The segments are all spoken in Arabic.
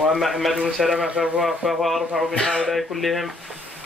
وأما أحمد بن سلمة فهو, أرفع من هؤلاء كلهم.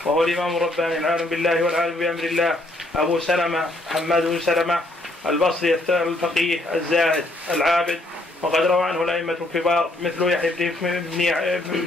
وهو الإمام الرباني العالم بالله والعالم بأمر الله. أبو سلمة حماد بن سلمة البصري الفقيه الزاهد العابد. وقد روى عنه الأئمة الكبار مثل يحيى بن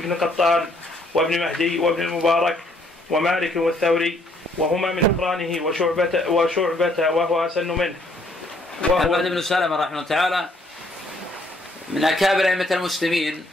بن قطان وابن مهدي وابن المبارك ومالك والثوري. وهما من أقرانه وشعبة وشعبة وهو أسن منه. وهو بن سلمة رحمه الله تعالى من أكابر أئمة المسلمين.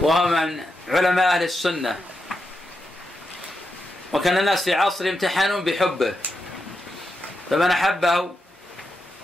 وهو من علماء أهل السنة. وكان الناس في عصر يمتحنون بحبه. فمن أحبه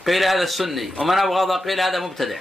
قيل هذا السني ومن أبغض قيل هذا مبتدع.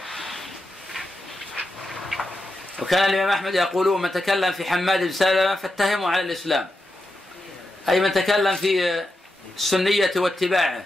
وكان الإمام أحمد يقولون من تكلم في حماد بن سلمة فاتهموا على الإسلام. أي من تكلم في السنية واتباعه.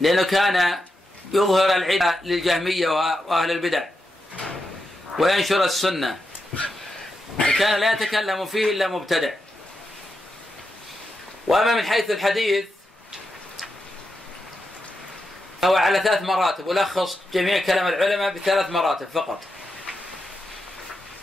لأنه كان يظهر العدة للجهمية وأهل البدع. وينشر السنة. وكان لا يتكلم فيه إلا مبتدع. وأما من حيث الحديث فهو على ثلاث مراتب ولخص جميع كلام العلماء بثلاث مراتب فقط.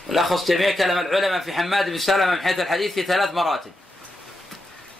ولخص جميع كلام العلماء في حماد بن سلمة من حيث الحديث في ثلاث مراتب.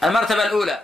المرتبة الأولى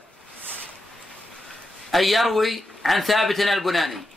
أن يروي عن ثابت البناني.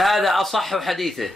فهذا أصح حديثه.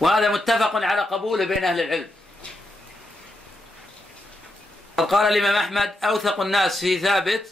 وهذا متفق على قبوله بين أهل العلم. قال الإمام أحمد أوثق الناس في ثابت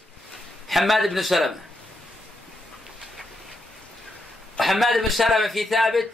حماد بن سلمة. وحماد بن سلمة في ثابت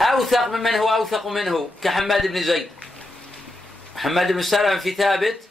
أوثق ممن هو أوثق منه كحماد بن زيد. حماد بن سلمة في ثابت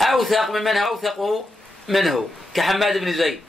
أوثق ممن هو أوثق منه كحماد بن زيد.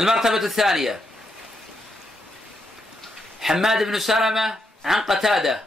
المرتبة الثانية. حماد بن سلمة عن قتادة.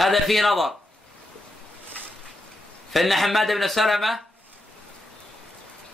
هذا في نظر. فإن حماد بن سلمة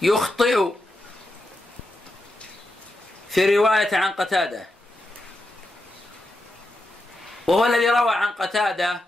يخطئ في رواية عن قتادة. وهو الذي روى عن قتادة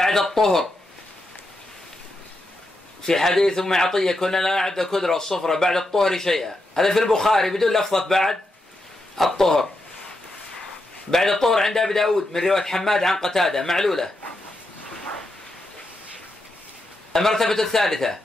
بعد الطهر. في حديث أم عطية كنا لا نعد كدر والصفرة بعد الطهر شيئا. هذا في البخاري بدون لفظة بعد الطهر. بعد الطهر عند أبي داود من رواية حماد عن قتادة معلولة. المرتبة الثالثة.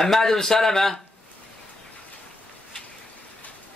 حماد بن سلمة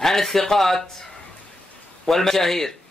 عن الثقات والمشاهير.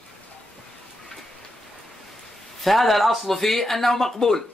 فهذا الأصل فيه أنه مقبول.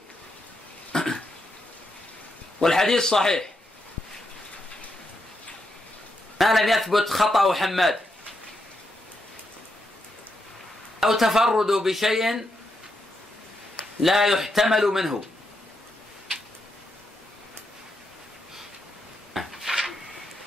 والحديث صحيح. ما لم يثبت خطأ حماد. أو تفرد بشيء لا يحتمل منه.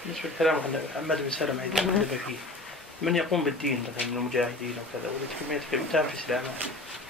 بالنسبة لكلام محمد بن سلمة إذا كتب فيه من يقوم بالدين مثلا من المجاهدين أو كذا ولا يتهم في إسلامه.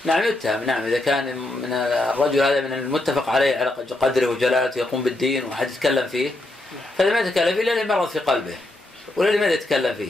نعم يتهم. نعم إذا كان من الرجل هذا من المتفق عليه على قدره وجلالته يقوم بالدين وحد يتكلم فيه فهذا ما يتكلم فيه إلا مرض في قلبه ولا لماذا يتكلم فيه.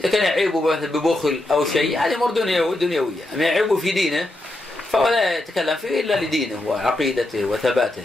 إذا كان يعيبه ببخل أو شيء هذه أمور دنيوية. أما يعيبه في دينه فهو لا يتكلم فيه إلا لدينه وعقيدته وثباته.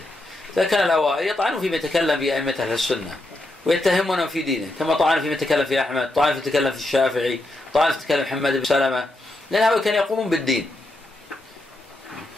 إذا كان الأوائل يطعنوا فيما يتكلم في أئمة أهل السنة ويتهمون في دينه كما طعن فيما يتكلم في أحمد طعن في يتكلم في الشافعي طعن في يتكلم محمد بن سلمة لأن هؤلاء كانوا يقومون بالدين.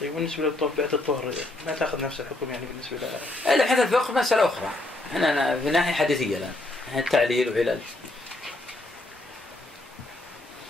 طيب بالنسبة للطهر الطهر ما تأخذ نفس الحكم يعني بالنسبة لها؟ لا حتى الفقه مسألة أخرى. إحنا في ناحية حديثية الآن التعليل وعلل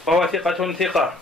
وهو ثقة ثقة.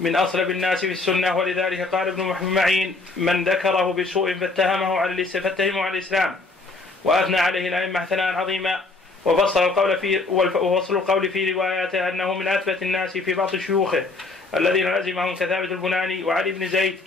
من أصلب الناس في السنة ولذلك قال ابن معين من ذكره بسوء فاتهمه على فاتهمه على الإسلام وأثنى عليه الأئمة ثناء عظيما. وفصل القول في وفصل القول في رواياته أنه من أثبت الناس في بعض شيوخه. الذين لزمهم كثابت البناني وعلي بن زيد.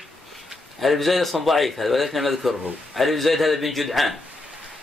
علي بن زيد أصلا ضعيف هذا ولكن نذكره علي بن زيد هذا بن جدعان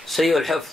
سيء الحفظ.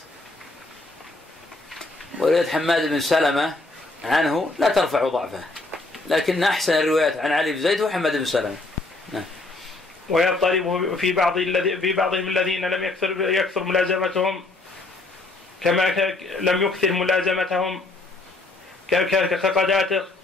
ورواية حماد بن سلمة عنه لا ترفع ضعفه لكن أحسن الروايات عن علي بن زيد وحمد بن سلمة. نعم. ويضطرب في بعض الذي في بعضهم الذين لم يكثر يكثر ملازمتهم كما لم يكثر ملازمتهم.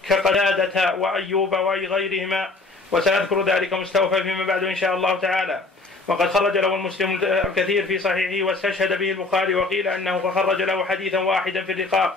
كقدادة, وأيوب وغيرهما. وسأذكر ذلك مستوفى فيما بعد إن شاء الله تعالى. وقد خرج له المسلم الكثير في صحيحه واستشهد به البخاري وقيل أنه خرج له حديثا واحدا في الرقاق.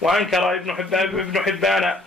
وأنكر ابن حبان ابن حبان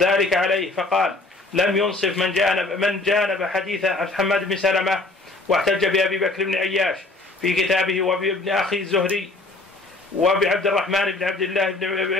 ذلك عليه فقال لم ينصف من جانب من جانب حديث حماد بن سلمة واحتج بأبي بكر بن عياش في كتابه وبابن أخي الزهري وبعبد الرحمن بن عبد الله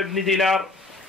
بن دينار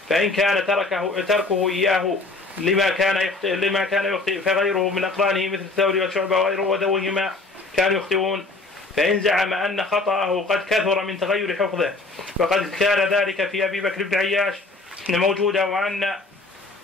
فإن كان تركه تركه إياه لما كان يخطئ لما كان يخطئ فغيره من أقرانه مثل الثوري وشعبة وغيره وذويهما كانوا يخطئون. فإن زعم أن خطأه قد كثر من تغير حفظه. فقد كان ذلك في أبي بكر بن عياش موجودا وأن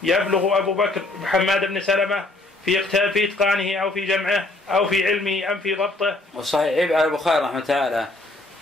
يبلغ أبو بكر حماد بن سلمة في في إتقانه أو في جمعه أو في علمه أم في ضبطه. وصحيح عيب على البخاري رحمة تعالى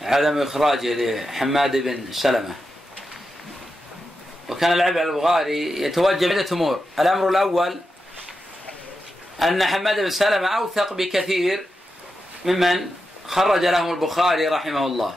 عدم إخراجه لحماد بن سلمة. وكان العيب على البخاري يتوجه عدة أمور. الأمر الأول أن حماد بن سلمة أوثق بكثير ممن خرج لهم البخاري رحمه الله.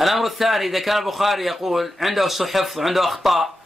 الأمر الثاني إذا كان البخاري يقول عنده حفظ وعنده أخطاء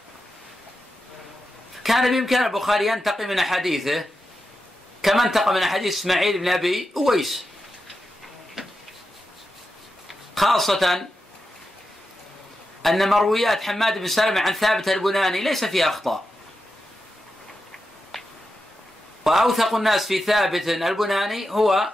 كان بإمكان البخاري ينتقي من أحاديثه كما انتقى من أحاديث إسماعيل بن أبي أويس خاصة أن مرويات حماد بن سلمة عن ثابت البناني ليس فيها أخطاء. وأوثق الناس في ثابت البناني هو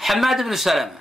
حماد بن سلمة.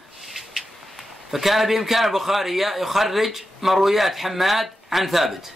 فكان بإمكان البخاري يخرج مرويات حماد عن ثابت.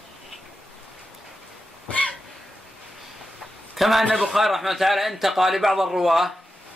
كما أن البخاري رحمه الله تعالى انتقى لبعض الرواة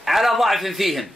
على ضعف فيهم.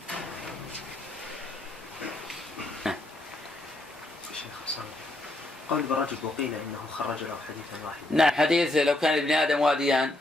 قول برجل وقيل إنه خرج له حديثا واحدا. نعم حديث لو كان ابن آدم واديان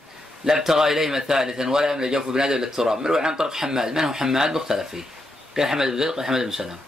لابتغى إليهما ثالثا ولا يملى جوف ابن آدم إلا التراب. مروي عن طريق حماد. من هو حماد؟ مختلف فيه. قال حماد بن زيد قال حماد بن سلام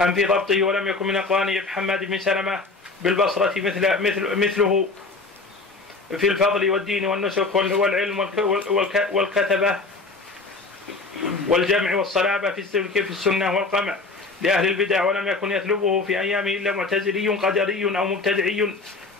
أم في ضبطه ولم يكن من أقران حماد بن سلمة بالبصرة مثل مثل مثله في الفضل والدين والنسك والعلم والكتبة. والجمع والصلابة في في السنة والقمع. لأهل البدع ولم يكن يطلبه في أيامه إلا معتزلي قدري أو مبتدعي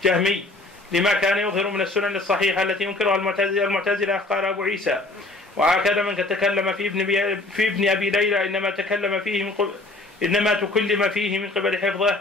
جهمي. لما كان يظهر من السنن الصحيحة التي ينكرها المعتزلة المعتزلة قال أبو عيسى. وهكذا من تكلم في ابن في ابن أبي ليلى إنما تكلم فيه من قبل إنما تكلم فيه من قبل حفظه.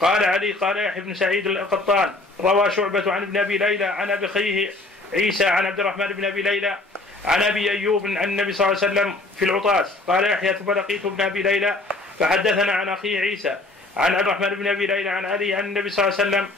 قال علي قال يحيى بن سعيد القطان. روى شعبة عن ابن أبي ليلى عن أبي خيه عيسى عن عبد الرحمن بن أبي ليلى. عن أبي أيوب عن النبي صلى الله عليه وسلم في العطاس. قال يحيى ثم لقيت ابن أبي ليلى فحدثنا عن أخيه عيسى. عن عبد الرحمن بن أبي ليلى عن علي عن النبي صلى الله عليه وسلم.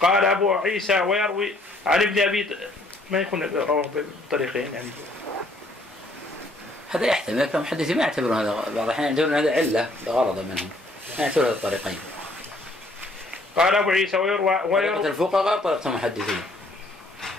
قال أبو عيسى ويروي عن ابن أبي ما يكون رواه بطريقين يعني. هذا يحتمل لكن المحدثين ما يعتبرون هذا بعض الأحيان يعتبرون هذا علة غرض منهم ما يعتبرون هذا الطريقين. قال أبو عيسى ويروى ويروى الفقهاء غير طريقه المحدثين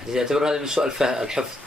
يعتبر هذا من سوء الحفظ.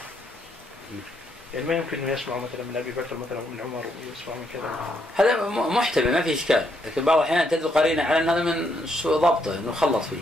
يعني ما يمكن إنه يسمع مثلا من أبي بكر مثلا ومن عمر ويسمع من كذا. هذا محتمل ما في إشكال. لكن بعض الأحيان تدل قرينة على إن هذا من سوء ضبطه إنه خلط فيه.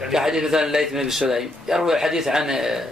يعني كحديث مثلا الليث بن ابي سليم يروي الحديث عن آه،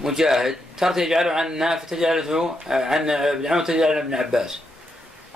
مجاهد ترى تجعله عن نافع تجعله عن ابن عمر تجعله عن ابن عباس.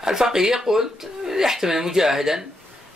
الفقيه يقول يحتمل مجاهدا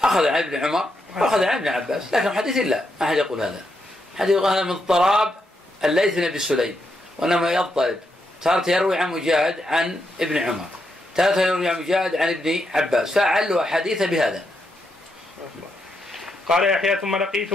أخذ عن ابن عمر واخذ عن ابن عباس. لكن الحديث لا ما أحد يقول هذا. حديث هذا من اضطراب الليث بن أبي سليم وإنما يضطرب. تارة يروي عن مجاهد عن ابن عمر. تارة يروي عن مجاهد عن ابن عباس. فأعلوا حديث بهذا. قال يحيى ثم لقيت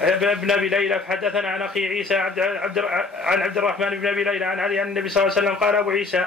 ابن أبي ليلى فحدثنا عن أخي عيسى عبد عبد عن عبد الرحمن بن أبي ليلى عن علي عن النبي صلى الله عليه وسلم قال أبو عيسى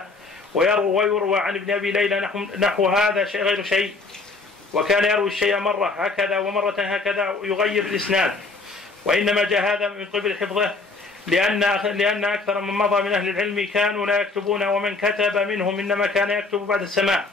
ويروى ويروى عن ابن أبي ليلى نحو, نحو هذا شيء غير شيء. وكان يروي الشيء مرة هكذا ومرة هكذا يغير الإسناد. وإنما جاء هذا من قبل حفظه. لأن لأن أكثر من مضى من أهل العلم كانوا لا يكتبون ومن كتب منهم إنما كان يكتب بعد السماع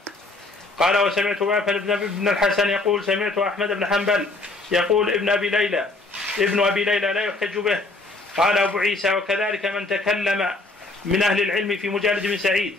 قال وسمعت وأفل بن ابن الحسن يقول سمعت أحمد بن حنبل يقول ابن أبي ليلى ابن أبي ليلى لا يحتج به. قال أبو عيسى وكذلك من تكلم من أهل العلم في مجالد بن سعيد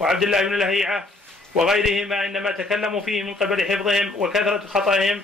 وعبد الله بن لهيعة وغيرهما إنما تكلموا فيه من قبل حفظهم وكثرة خطئهم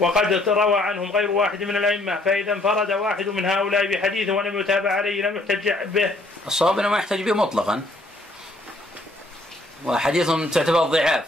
وقد روى عنهم غير واحد من الأئمة فإذا انفرد واحد من هؤلاء بحديث ولم يتابع عليه لم يحتج به. الصواب أنه ما يحتج به مطلقا. وحديثهم تعتبر ضعاف.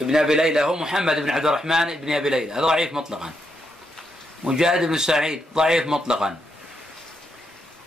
بن أبي ليلى هو محمد بن عبد الرحمن بن أبي ليلى. هذا ضعيف مطلقا. مجاهد بن سعيد ضعيف مطلقا.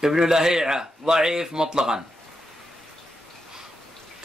ابن لهيعة ضعيف مطلقا.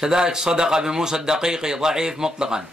كذلك صدق بن موسى الدقيقي ضعيف مطلقا.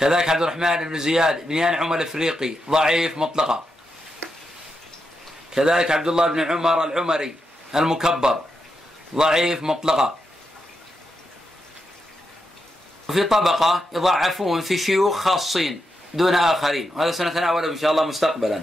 كذلك عبد الرحمن بن زياد بن ينعم الإفريقي ضعيف مطلقا. كذلك عبد الله بن عمر العمري المكبر ضعيف مطلقا. وفي طبقة يضعفون في شيوخ خاصين دون آخرين وهذا سنتناوله إن شاء الله مستقبلا.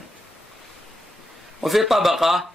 وفي طبقة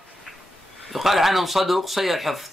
يقال عنهم صدوق سيء الحفظ.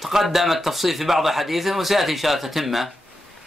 تقدم التفصيل في بعض حديثه وسيأتي إن شاء الله تتمة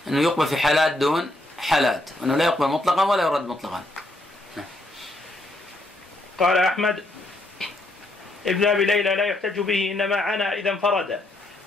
أنه يقبل في حالات دون حالات. وأنه لا يقبل مطلقا ولا يرد مطلقا. قال أحمد ابن أبي ليلى لا يحتج به إنما عنا إذا انفرد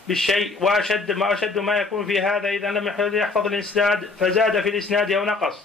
بالشيء وأشد ما أشد ما يكون في هذا إذا لم يحفظ الإسناد فزاد في الإسناد أو نقص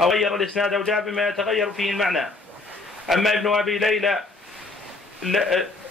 أو غير الإسناد أو جاء بما يتغير فيه المعنى. أما ابن أبي ليلى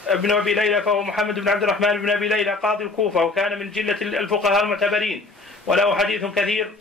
ابن أبي ليلى فهو محمد بن عبد الرحمن بن أبي ليلى قاضي الكوفة وكان من جلة الفقهاء المعتبرين وله حديث كثير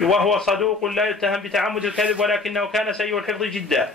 وهو صدوق لا يتهم بتعمد الكذب ولكنه كان سيء الحفظ جدا.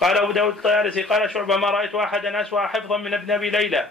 قال أبو داود الطيالسي قال شعبة ما رأيت أحدا أسوأ حفظا من ابن أبي ليلى.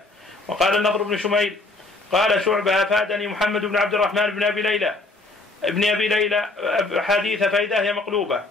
وقال النضر بن شميل قال شعبة أفادني محمد بن عبد الرحمن بن أبي ليلى. ابن أبي ليلى حديث فإذا هي مقلوبة.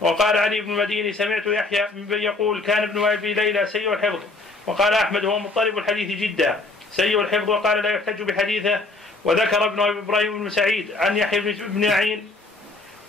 وقال علي بن المديني سمعت يحيى يقول كان ابن أبي ليلى سيء الحفظ. وقال أحمد هو مضطرب الحديث جدا. سيء الحفظ وقال لا يحتج بحديثه. وذكر ابن إبراهيم بن سعيد عن يحيى بن معين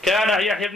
كان يحيى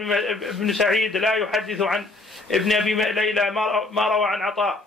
بن سعيد لا يحدث عن ابن أبي ليلى ما روى عن عطاء.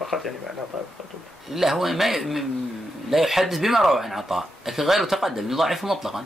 فقط يعني عن عطاء لا هو ما لا يحدث بما روى عن عطاء لكن غيره تقدم يضاعف مطلقا.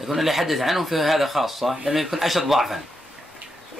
تكون اللي يحدث عنه في هذا خاصة لأنه يكون أشد ضعفا.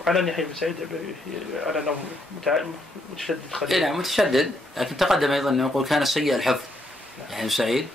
على يحيى بن سعيد على أنه متشدد خليل. إيه نعم متشدد لكن تقدم أيضا أنه يقول كان سيء الحفظ. يحيى بن سعيد.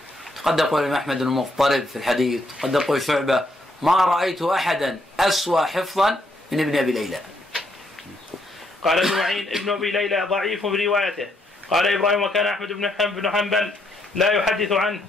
تقدم قول الامام أحمد انه مضطرب في الحديث تقدم قول شعبة ما رأيت أحدا أسوأ حفظا من ابن أبي ليلى. قال ابن معين ابن أبي ليلى ضعيف بروايته قال إبراهيم وكان أحمد بن حنبل لا يحدث عنه.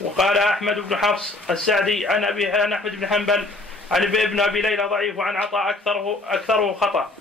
وقال أحمد بن حفص السعدي عن ابي عن أحمد بن حنبل عن ابن أبي ليلى ضعيف وعن عطاء اكثره أكثره خطأ.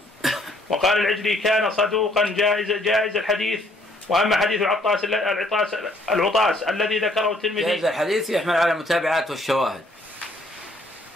وقال العجلي كان صدوقا جائز جائز الحديث. وأما حديث العطاس العطاس العطاس الذي ذكره الترمذي جائز الحديث يحمل على المتابعات والشواهد.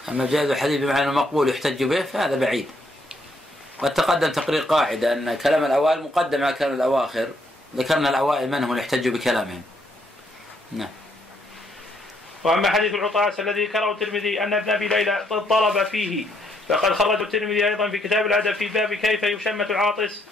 اما جائز الحديث بمعنى مقبول يحتج به فهذا بعيد. قد تقدم تقرير قاعدة أن كلام الأوائل مقدم على كلام الأواخر. ذكرنا الأوائل من هم يحتجوا بكلامهم. نعم. وأما حديث العطاس الذي ذكره الترمذي أن ابن أبي ليلى طلب فيه فقد خرجه الترمذي أيضا في كتاب الأدب في باب كيف يشمت العاطس.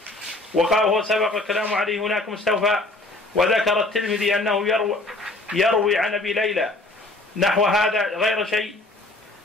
وقال هو سبق الكلام عليه هناك مستوفى. وذكر الترمذي أنه يروي يروي عن أبي ليلى نحو هذا غير شيء.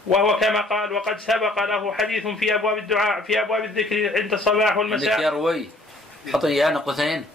وهو كما قال وقد سبق له حديث في أبواب الدعاء في أبواب الذكر عند الصباح والمساء يروي حط اياه نقطتين.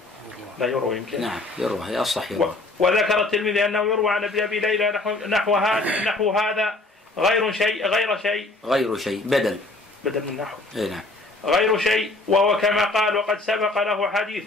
لا يروى يمكن. نعم يروى هي الصح يروى وذكر الترمذي أنه يروى عن ابي أبي ليلى نحو نحو هذا نحو هذا غير شيء غير شيء. غير شيء بدل. بدل من نحو. اي نعم. غير شيء وهو كما قال وقد سبق له حديث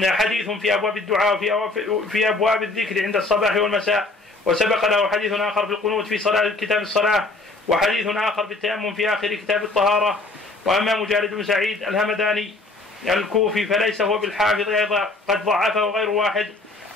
حديث في أبواب الدعاء وفي في أبواب الذكر عند الصباح والمساء وسبق له حديث آخر في القنوت في صلاة كتاب الصلاة وحديث آخر في التيمم في آخر كتاب الطهارة وأما مجالد بن سعيد الهمداني الكوفي فليس هو بالحافظ أيضا قد ضعفه غير واحد.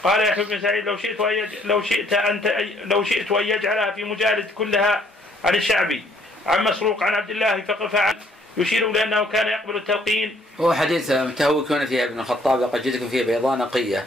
قال يحيى بن سعيد لو شئت أن لو شئت أن لو شئت أن يجعلها في مجالد كلها عن الشعبي عن مسروق عن عبد الله فعل. يشير إلى أنه كان يقبل التلقين. هو حديث متهوكون فيه ابن الخطاب لقد جئتكم فيه بيضاء نقية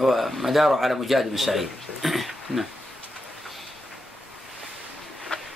هو مداره على مجالد بن سعيد. نعم.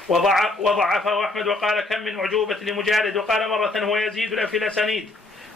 وضع وضعفه أحمد وقال كم من أعجوبة لمجالد وقال مرة هو يزيد في الأسانيد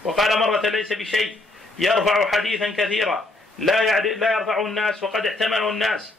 وقال مرة ليس بشيء يرفع حديثا كثيرا لا لا يرفعه الناس وقد احتمله الناس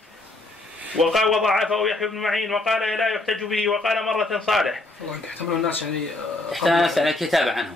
وقال وضعفه يحيى بن معين وقال لا يحتج به وقال مرة صالح. احتمله الناس يعني آه، احتمل الناس يعني الكتابة عنه.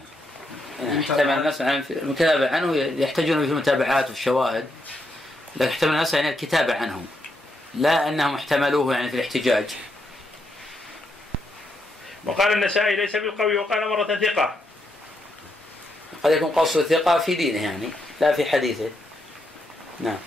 احتمل الناس عن الكتابة عنه يحتاجون في المتابعات والشواهد. لكن احتمل الناس يعني الكتابة عنه. لا أنهم احتملوه يعني في الاحتجاج. وقال النسائي ليس بالقوي وقال مرة ثقة. قد يكون قصد ثقة في دينه يعني لا في حديثه. نعم.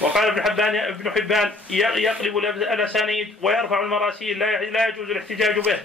وقال ابن حبان ابن حبان يقلب الأسانيد ويرفع المراسيل لا لا يجوز الاحتجاج به.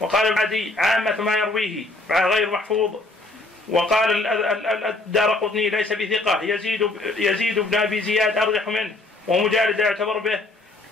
وقال العدي عامة ما يرويه غير محفوظ. وقال الدار قطني ليس بثقة. يزيد يزيد بن أبي زياد أرجح منه ومجالد يعتبر به.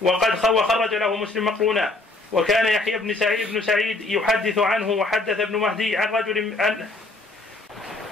وقد خرج له مسلم مقرونا. وكان يحيى بن سعيد بن سعيد يحدث عنه وحدث ابن مهدي عن رجل عن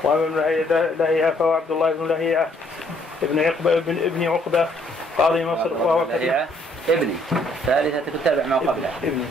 وابن لهيعة فهو عبد الله بن لهيعة ابن عقبة ابن ابن عقبة قاضي مصر وهو ابني. الثالثة تتبع ما قبلها. ابني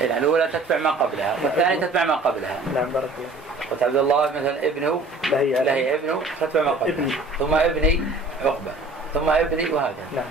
الأولى تتبع ما قبلها والثانية تتبع ما قبلها. نعم بارك الله. قلت عبد الله مثلا ابنه لهيعة لهي ابنه تتبع ما قبلها. ابني. ثم ابني عقبة. ثم ابني وهكذا. نعم.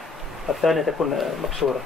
الثانية تكون مكسورة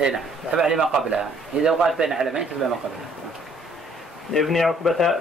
اي نعم. تبع لما قبلها. إذا وقعت بين علمين تتبع ما قبلها. ابن عقبة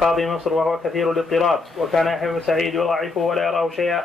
قاضي مصر وهو كثير الاضطراب وكان يحيى بن سعيد يضاعفه ولا يراه شيئا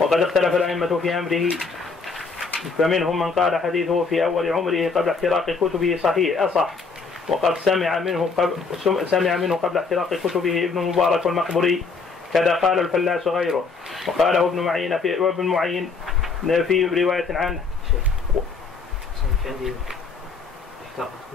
وقد اختلف الأئمة في أمره. فمنهم من قال حديثه في أول عمره قبل احتراق كتبه صحيح أصح. وقد سمع منه قبل سمع منه قبل احتراق كتبه ابن مبارك والمقبري كذا قال الفلاس غيره. وقاله ابن معين في وابن معين في رواية عنه. في عندي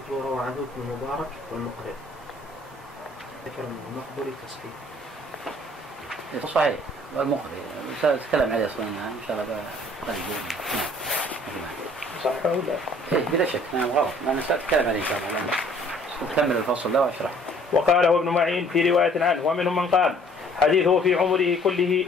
روى عنه ابن مبارك والمقرئ ذكر المقبري تصحيح. صحيح والمقري نتكلم عليه أصلا إن شاء الله قريب. نعم. صح ولا إيه بلا شك. نعم غلط أنا سأتكلم عليه إن شاء الله. نكمل الفصل. ده واشرح وقاله ابن معين في رواية عنه ومنهم من قال حديثه في عمره كله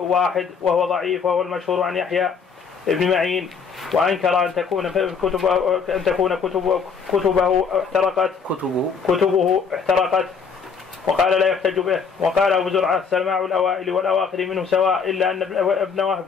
واحد وهو ضعيف وهو المشهور عن يحيى ابن معين. وانكر أن تكون كتب أن تكون كتب كتبه احترقت. كتبه. كتبه احترقت. وقال لا يحتج به. وقال أبو زرعة سماع الأوائل والأواخر منه سواء إلا أن ابن وهب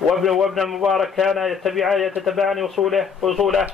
وابن وابن المبارك كان يتبعان يتتبعان اصوله أصوله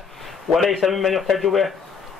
وليس ممن يحتج به.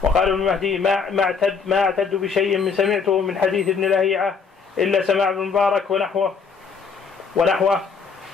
وقال ابن المهدي ما ما اعتد ما اعتد بشيء من سمعته من حديث ابن لهيعة إلا سماع ابن المبارك ونحوه ونحوه.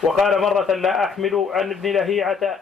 وقال مرة لا أحمل عن ابن لهيعة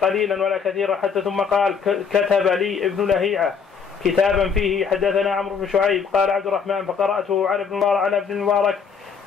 قليلا ولا كثيرا حتى ثم قال كتب لي ابن لهيعة. كتابا فيه حدثنا عمرو بن شعيب قال عبد الرحمن فقرأته على ابن المبارك على ابن المبارك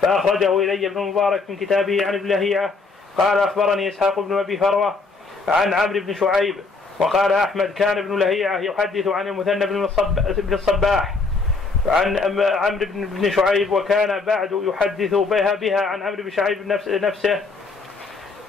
فأخرجه إلي ابن المبارك من كتابه عن ابن لهيعة. قال أخبرني إسحاق بن أبي فروة عن عمرو بن شعيب وقال أحمد كان ابن لهيعة يحدث عن المثنى بن الصباح. عن عمرو بن شعيب وكان بعد يحدث بها بها عن عمرو بن شعيب نفسه.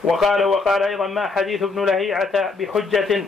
وقال وقال أيضا ما حديث ابن لهيعة بحجة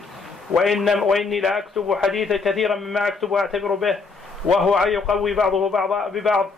وإن وإني لا أكتب حديثا كثيرا مما أكتب وأعتبر به. وهو يقوي بعضه بعض ببعض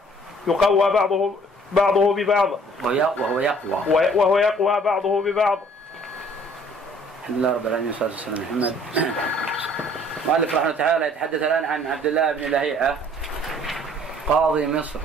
يقوى بعضه بعضه ببعض. وهو يقوى. وهو يقوى بعضه ببعض. الحمد لله رب العالمين والصلاة والسلام محمد. مؤلف رحمه الله تعالى يتحدث الآن عن عبد الله بن لهيعة. قاضي مصر.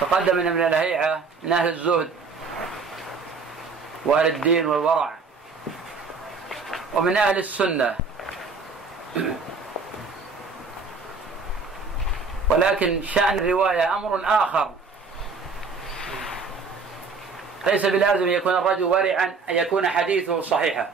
تقدم من ابن لهيعة من أهل الزهد وأهل الدين والورع. ومن أهل السنة. ولكن شأن الرواية أمر آخر. ليس بلازم يكون الرجل ورعا أن يكون حديثه صحيحا.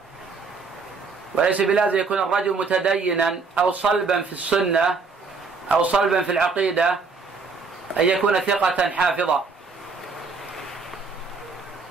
وليس بلازم يكون الرجل متدينا أو صلبا في السنة أو صلبا في العقيدة أن يكون ثقة حافظا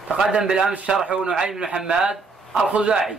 تقدم بالأمس شرح نعيم بن حماد الخزاعي.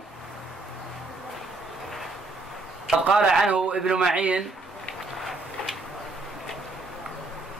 قد قال عنه ابن معين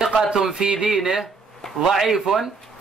ثقة في دينه ضعيف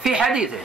في حديثه.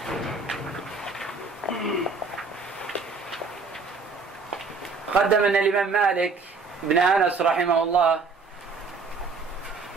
قدم أن الإمام مالك بن أنس رحمه الله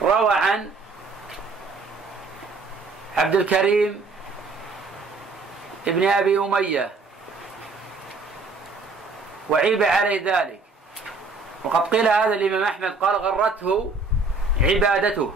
روى عن عبد الكريم ابن أبي أمية. وعيب عليه ذلك. وقد قيل هذا الامام أحمد قال غرته عبادته.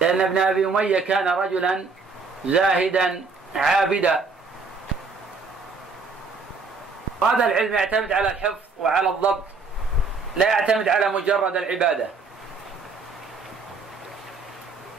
لأن ابن أبي أمية كان رجلا زاهدا عابدا. هذا العلم يعتمد على الحفظ وعلى الضبط. لا يعتمد على مجرد العبادة.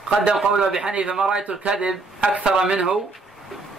قدم قول أبي حنيفة ما رأيت الكذب أكثر منه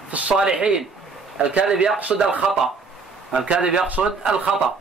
في الصالحين. الكذب يقصد الخطأ. الكذب يقصد الخطأ.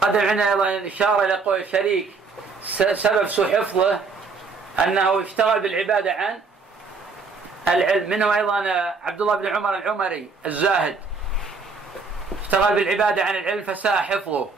قدم عندنا أيضا إشارة إلى قول الشريك سبب سوء حفظه أنه اشتغل بالعبادة عن العلم. منهم أيضا عبد الله بن عمر العمري الزاهد. اشتغل بالعبادة عن العلم فساء حفظه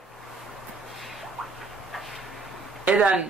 إذا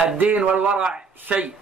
الدين والورع شيء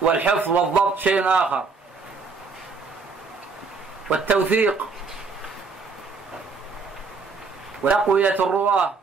والحفظ والضبط شيء آخر. والتوثيق وتقوية الرواة.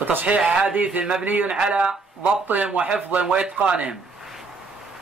وتصحيح أحاديث مبني على ضبطهم وحفظهم وإتقانهم.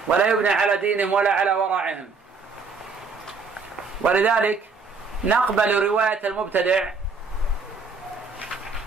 ولا يبنى على دينهم ولا على ورعهم. ولذلك نقبل رواية المبتدع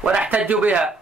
ونحتج بها.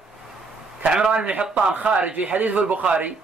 كعمران بن حطان خارجي حديث في البخاري.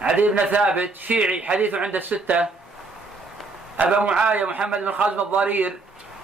عدي بن ثابت شيعي حديثه عند الستة. أبا معاوية محمد بن خازم الضرير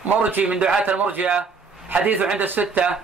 مرجي من دعاة المرجئة حديثه عند الستة.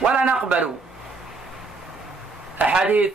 ولا نقبل أحاديث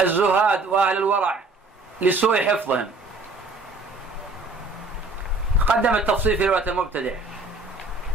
الزهاد وأهل الورع لسوء حفظهم. قدم التفصيل في رواية المبتدع.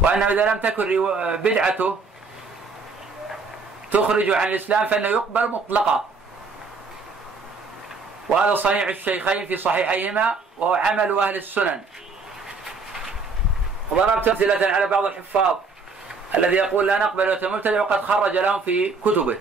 وأنه إذا لم تكن بدعته تخرج عن الإسلام فإنه يقبل مطلقا. وهذا صنيع الشيخين في صحيحيهما وهو عمل أهل السنن. وضربت أمثلة على بعض الحفاظ الذي يقول لا نقبل المبتدع وقد خرج لهم في كتبه.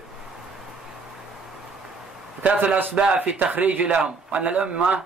ثلاث الأسباب في التخريج لهم وأن الأمة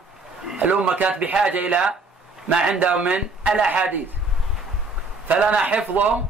الأمة كانت بحاجة إلى ما عندهم من الأحاديث. فلنا حفظهم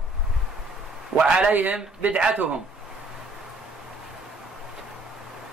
وعليهم بدعتهم.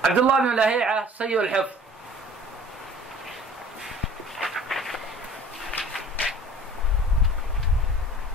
عبد الله بن لهيعة سيء الحفظ.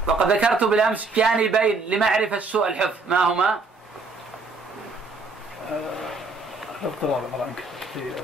وقد ذكرت بالأمس جانبين لمعرفة سوء الحفظ. ما هما؟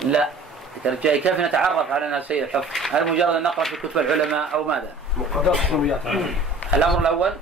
لا. جاي كيف نتعرف على انها سيء الحفظ؟ هل مجرد أن نقرأ في كتب العلماء أو ماذا؟ دراسة مرويات. الأمر الأول؟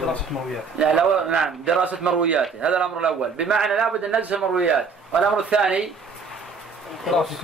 دراسة مرويات. لا لو نعم دراسة مروياته هذا الأمر الأول. بمعنى لابد أن ندرس المرويات. والأمر الثاني؟ دراسة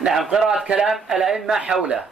نعم قراءة كلام الأئمة حوله.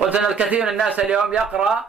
قلت أن الكثير من الناس اليوم يقرأ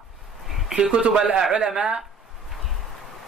في كتب العلماء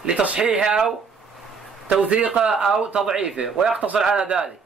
لتصحيحه أو توثيقه أو تضعيفه ويقتصر على ذلك.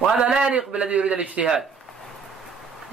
وهذا لا يليق بالذي يريد الاجتهاد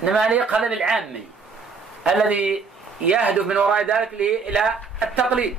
إنما يليق هذا بالعامي الذي يهدف من وراء ذلك إلى التقليد.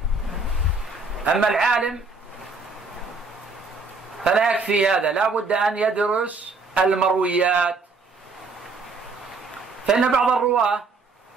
أما العالم فلا يكفي هذا لا بد أن يدرس المرويات. فإن بعض الرواة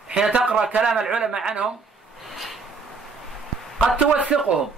حين تقرأ كلام العلماء عنهم قد توثقهم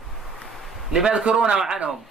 لما يذكرونه عنهم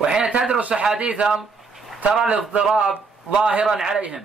وحين تدرس أحاديثهم ترى الاضطراب ظاهرا عليهم.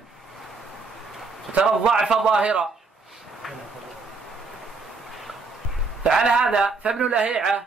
وترى الضعف ظاهرا. فعلى هذا فابن لهيعة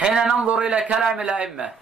حين ننظر إلى كلام الأئمة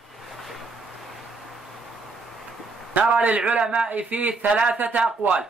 نرى للعلماء فيه ثلاثة أقوال.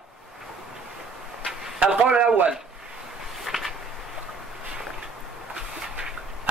القول الأول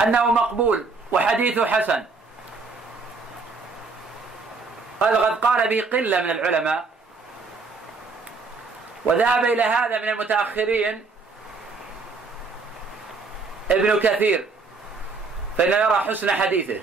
أنه مقبول وحديثه حسن. قد قد قال به قلة من العلماء وذهب إلى هذا من المتأخرين ابن كثير فإنه يرى حسن حديثه.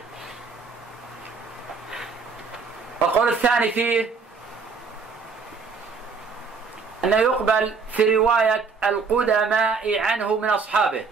والقول الثاني فيه أنه يقبل في رواية القدماء عنه من أصحابه.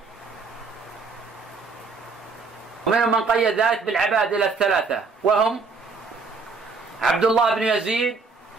ومنهم من قيد ذلك بالعبادلة الثلاثة وهم عبد الله بن يزيد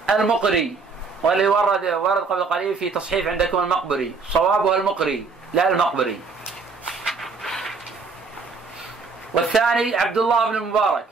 المقري والذي ورد ورد قبل قليل في تصحيف عندكم المقبري صوابه المقري لا المقبري. والثاني عبد الله بن المبارك.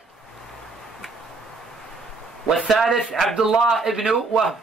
والثالث عبد الله بن وهب.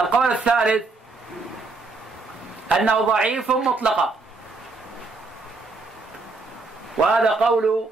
القول الثالث أنه ضعيف مطلقا. وهذا قول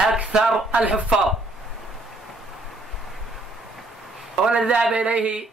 أكثر الحفاظ. والذي ذهب إليه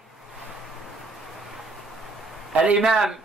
الإمام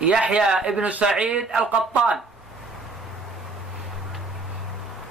يحيى ابن سعيد القطان.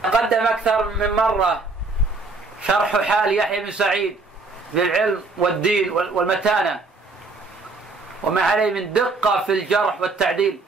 قدم أكثر من مرة شرح حال يحيى بن سعيد بالعلم والدين والمتانة. وما عليه من دقة في الجرح والتعديل.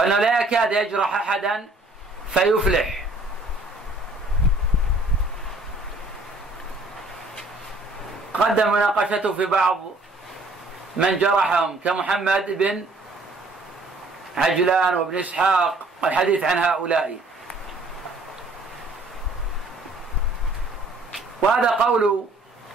وأنه لا يكاد يجرح أحدا فيفلح. قدم مناقشته في بعض من جرحهم كمحمد بن عجلان وابن إسحاق والحديث عن هؤلاء. وهذا قول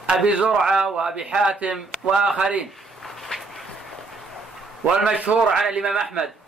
أبي زرعة وأبي حاتم وآخرين. والمشهور عن الإمام أحمد.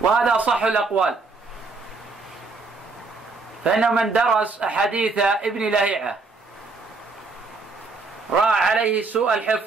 وهذا صح الأقوال. فإنه من درس أحاديث ابن لهيعة رأى عليه سوء الحفظ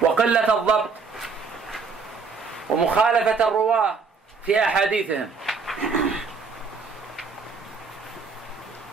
وقلة الضبط ومخالفة الرواة في أحاديثهم.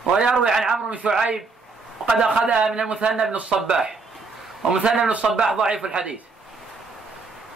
ويروي عن عمرو بن شعيب وقد أخذها من المثنى بن الصباح ومثنى بن الصباح ضعيف الحديث.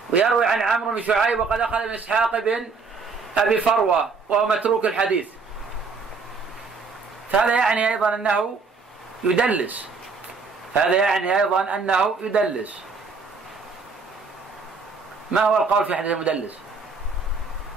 ويروي عن عمرو بن شعيب وقد أخذ من إسحاق بن أبي فروة وهو متروك الحديث. فهذا يعني أيضا أنه يدلس. هذا يعني أيضا أنه يدلس. ما هو القول في حديث المدلس؟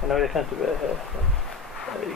أنه إذا كانت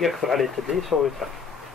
يكثر عليه التدليس فهو يترك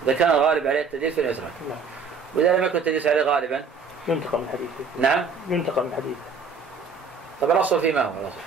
إذا كان الغالب عليه التدليس فليترك نعم. وإذا لم يكن التدليس عليه غالبا؟ ينتقل من حديثه. نعم. ينتقل من حديثه. طب الأصل في ما هو؟ الأصل؟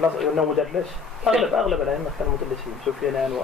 الأصل أنه مدلس. أغلب أغلب الأئمة كانوا مدلسين سفيان و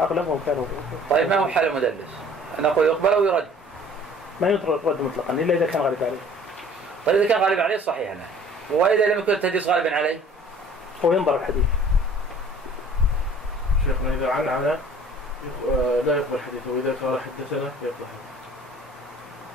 أغلبهم كانوا طيب ما هو حال المدلس؟ نقول يقبل أو يرد؟ ما يطرد رد مطلقا إلا إذا كان غالب عليه. طيب إذا كان غالب عليه صحيح أنا. وإذا لم يكن التدليس غالبا عليه؟ هو ينظر الحديث. شيخنا إذا عن عنا لا يقبل حديثه وإذا قال حدثنا يقبل حديثه.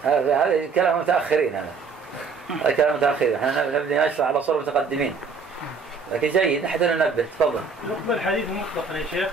هذا هذا كلام متأخرين هذا هذا كلام متأخرين إحنا نبدي نشرح على صور متقدمين لكن جيد حتى ننبه. تفضل. يقبل حديث مطلقا يا شيخ.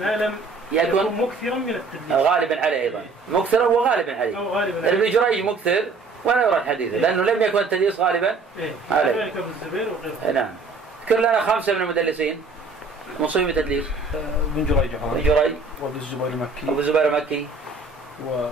ما لم يكون يكون مكثرا من التدليس. غالبا عليه أيضا. مكثرا وغالبا عليه. أو غالبا ابن جريج مكثر ولا يرد حديثه لأنه لم يكن التدليس غالبا إيه. عليه. كذلك أبو الزبير وغيره. نعم. اذكر لنا خمسة من المدلسين. مصيب بتدليس بن جريج ابن جريج. وابن الزبير المكي. الزبير المكي. و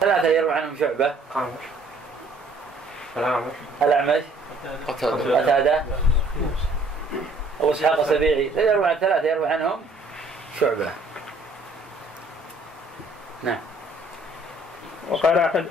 ثلاثة يروي عنهم شعبة. عامر العامر. الأعمش. قتادة. قتادة. أبو إسحاق السبيعي. لا يروي عن ثلاثة يروي عنهم شعبة. نعم. وقال أحد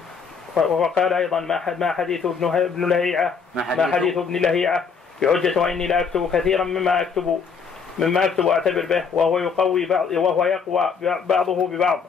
وقال أيضا ما ما حديث ابن ابن لهيعة. ما حديث ابن لهيعة. بحجة وإني لا أكتب كثيرا مما أكتب مما أكتب وأعتبر به وهو يقوي بعض وهو يقوى بعضه ببعض.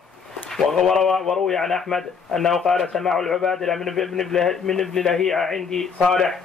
وروي عن أحمد أنه قال سماع العبادلة من ابن من ابن لهيعة عندي صالح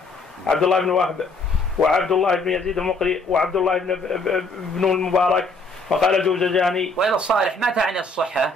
عبد الله بن وهب وعبد الله بن يزيد المقري وعبد الله بن بن المبارك وقال الجوزجاني وإذا الصالح ما تعني الصحة؟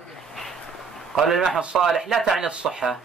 قال الإمام الصالح لا تعني الصحة.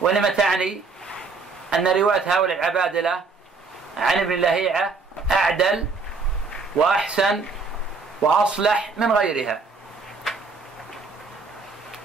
وإنما تعني أن رواية هؤلاء العبادلة عن ابن لهيعة أعدل وأحسن وأصلح من غيرها.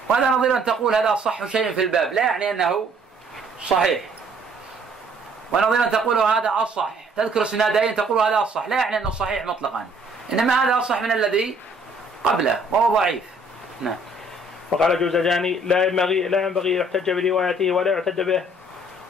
وهذا نظير أن تقول هذا أصح شيء في الباب. لا يعني أنه صحيح. ونظير أن تقول هذا أصح. تذكر سنادين تقول هذا أصح. لا يعني أنه صحيح مطلقا. إنما هذا أصح من الذي قبله وهو ضعيف. نعم. وقال الجوزجاني لا ينبغي لا ينبغي يحتج بروايته ولا يعتد به.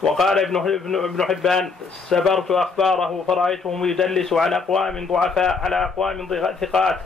وقال ابن ابن حبان سبرت أخباره فرأيته يدلس عن أقوام ضعفاء على أقوام ثقات.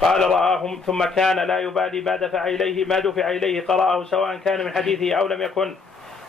قال رآهم ثم كان لا يبالي ما دفع إليه ما دفع إليه قرأه سواء كان من حديثه أو لم يكن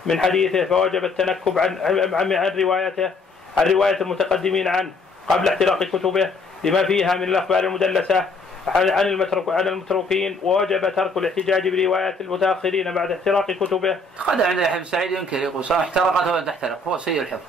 من حديثه فوجب التنكب عن عن, عن روايته عن رواية المتقدمين عنه قبل احتراق كتبه لما فيها من الأخبار المدلسة عن المتروك عن المتروكين ووجب ترك الاحتجاج بروايات المتأخرين بعد احتراق كتبه. قد عند يحيى بن سعيد ينكر يقول سواء احترقت أو لم تحترق هو سيء الحفظ.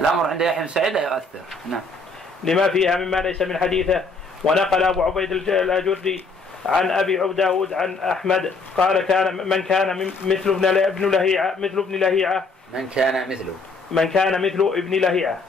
الأمر عند يحيى بن سعيد لا يؤثر. نعم. لما فيها مما ليس من حديثه ونقل أبو عبيد الاجري عن أبي عبد داود عن أحمد قال كان من كان مثل ابن ابن لهيعة مثل ابن لهيعة. من كان مثله. من كان مثل ابن لهيعة.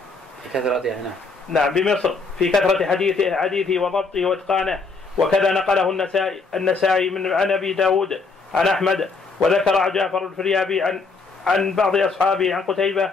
في كثرته نعم نعم بمصر في كثرة حديثه حديثه وضبطه وإتقانه. وكذا نقله النسائي النسائي من عن أبي داود عن أحمد. وذكر جعفر الفريابي عن عن بعض أصحابه عن قتيبة.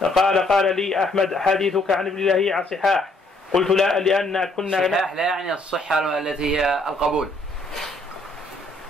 قال قال لي أحمد حديثك عن ابن لهيعة صحاح. قلت لا لأن كنا صحاح لا. يعني الصحة التي هي القبول.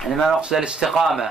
يعني ما نقصد الاستقامة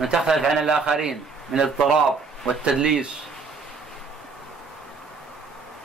من تختلف عن الآخرين من الاضطراب والتدليس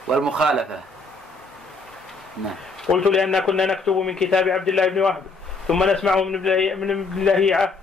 والمخالفة. نعم. قلت لأن كنا نكتب من كتاب عبد الله بن وهب ثم نسمعه من ابن ابن لهيعة.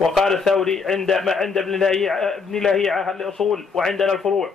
وقال الثوري عند ما عند ابن لهيعة ابن لهيعة الأصول وعندنا الفروع.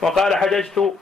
وقال حججت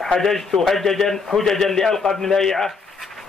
حججت حججا حججا لألقى ابن لهيعة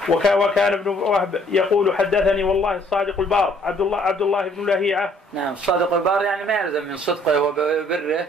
وكا- وكان ابن وهب يقول حدثني والله الصادق البار عبد الله عبد الله بن لهيعة. نعم الصادق البار يعني ما يلزم من صدقه وبره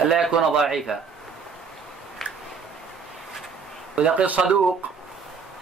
ألا يكون ضعيفا. وإذا قيل صدوق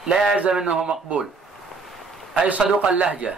لا يلزم أنه مقبول. أي صدوق اللهجة.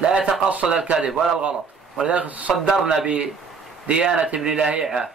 لا يتقصد الكذب ولا الغلط. ولذلك صدرنا بديانة ابن لهيعة.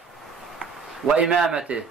وإمامته.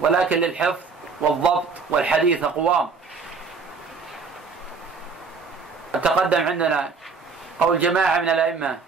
ولكن للحفظ والضبط والحديث أقوام تقدم عندنا قول جماعة من الأئمة.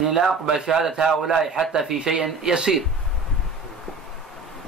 إني لا أقبل شهادة هؤلاء حتى في شيء يسير.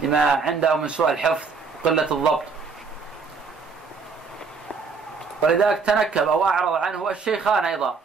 لما عندهم من سوء الحفظ قلة الضبط. ولذلك تنكب أو أعرض عنه الشيخان أيضا.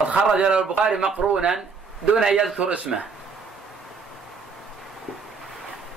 قد خرج له البخاري مقرونا دون أن يذكر اسمه.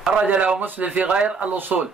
خرج له مسلم في غير الأصول.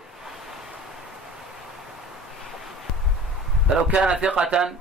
فلو كان ثقة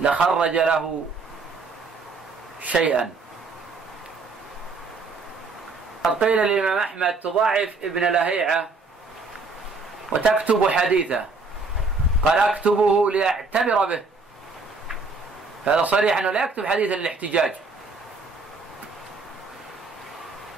لخرج له شيئا. قد قيل للإمام أحمد تضاعف ابن لهيعة وتكتب حديثه. قال أكتبه لأعتبر به. هذا صريح أنه لا يكتب حديثا للاحتجاج.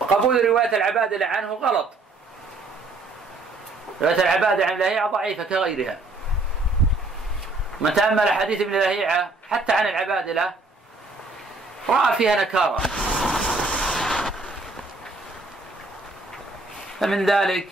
وقبول رواية العبادلة عنه غلط. رواية العبادة عن لهيعة ضعيفة كغيرها. من تأمل حديث ابن لهيعة حتى عن العبادلة رأى فيها نكارة. فمن ذلك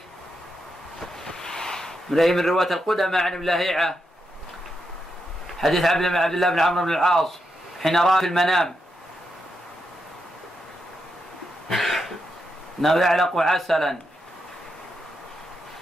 من رواة القدماء عن ابن لهيعة حديث عبد الله بن عمرو بن العاص حين رأى في المنام. إنه يعلق عسلا.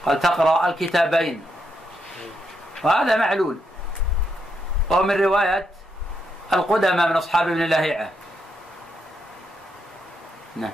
قال تقرأ الكتابين. وهذا معلول. وهو من رواية القدماء من أصحاب ابن لهيعة. نعم.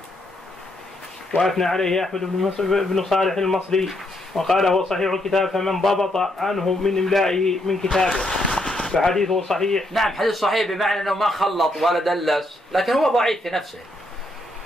وأثنى عليه أحمد بن بن صالح المصري وقال هو صحيح الكتاب فمن ضبط عنه من إملائه من كتابه. فحديثه صحيح. نعم حديث صحيح بمعنى إنه ما خلط ولا دلس لكن هو ضعيف في نفسه.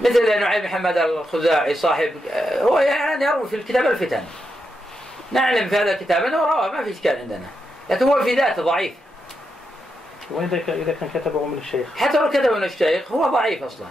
مثل نعيم محمد الخزاعي صاحب آه، هو يعني يروي في الكتاب الفتن. نعلم في هذا الكتاب أنه رواه ما في إشكال عندنا. لكن هو في ذاته ضعيف. وإذا إذا كان كتبه من الشيخ. حتى لو كتب من الشيخ هو ضعيف أصلا.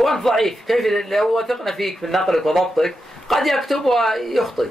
هو أنت ضعيف. كيف لو وثقنا فيك في نقلك وضبطك قد يكتب ويخطئ.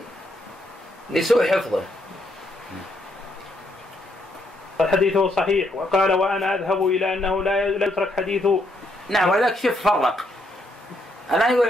لسوء حفظه. حديثه صحيح. وقال وأنا أذهب إلى أنه لا يترك حديثه نعم ولذلك شوف فرق. الآن يقول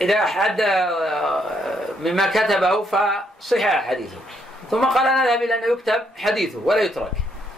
إذا حد مما كتبه فصحة حديثه. ثم قال أنا أذهب إلى أنه يكتب حديثه ولا يترك.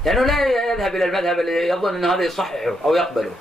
لأنه لا يذهب إلى المذهب الذي يظن أن هذا يصححه أو يقبله.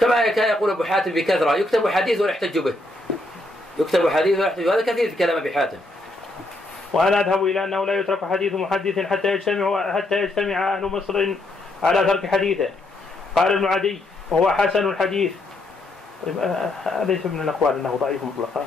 كما كان يقول أبو حاتم بكثرة يكتب حديث ولا يحتج به. يكتب حديث ولا يحتج به. هذا كثير في كلام أبي حاتم. وأنا أذهب إلى أنه لا يترك حديث محدث حتى يجتمع حتى يجتمع أهل مصر على ترك حديثه؟ قال ابن عدي وهو حسن الحديث. طيب آه، آه، ليس من الأقوال أنه ضعيف مطلقا.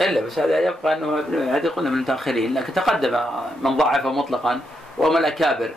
إلا بس هذا يبقى أنه ابن عدي قلنا من المتأخرين لكن تقدم من ضعفه مطلقا وهم الأكابر.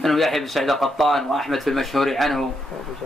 منهم يحيى بن سعيد القطان وأحمد في المشهور عنه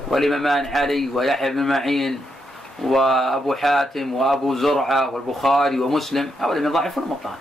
والإمامان علي ويحيى بن معين وأبو حاتم وأبو زرعة والبخاري ومسلم. هؤلاء من يضعفون مطلقا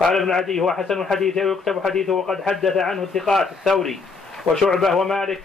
قال ابن عدي هو حسن الحديث ويكتب حديثه وقد حدث عنه الثقات الثوري وشعبة ومالك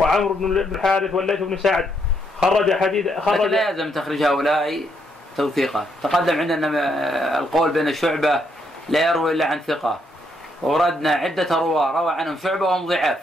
وعمرو بن الحارث والليث بن سعد. خرج حديث لكن خرج لا يلزم تخريج هؤلاء توثيقه تقدم عندنا القول بين شعبة لا يروي إلا عن ثقة. وردنا عدة رواة روى عنهم شعبة وهم ضعاف.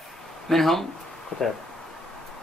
منهم؟ قتادة.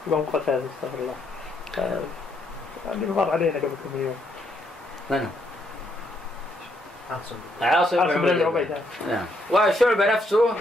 يبقى قتادة استغفر الله. آه، اللي مر علينا قبل كم يوم. منهم؟ عاصم عاصم عاصم بن عبيد. نعم. وشعبة نفسه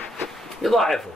يضاعفه.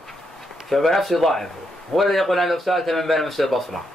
شعبة نفسه يضاعفه. هو الذي يقول أنا لو سألت من بنى مسجد البصرة.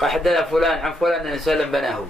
قال حدثنا فلان عن فلان أن سلم بناه.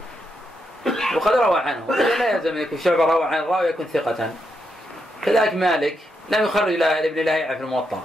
وقد روى عنه. لا يلزم أن يكون شعبة روى عن الراوي يكون ثقة. كذلك مالك لم يخرج له لابن لهيعة في الموطأ.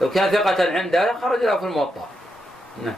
لو كان ثقة عنده خرج له في الموطأ. نعم.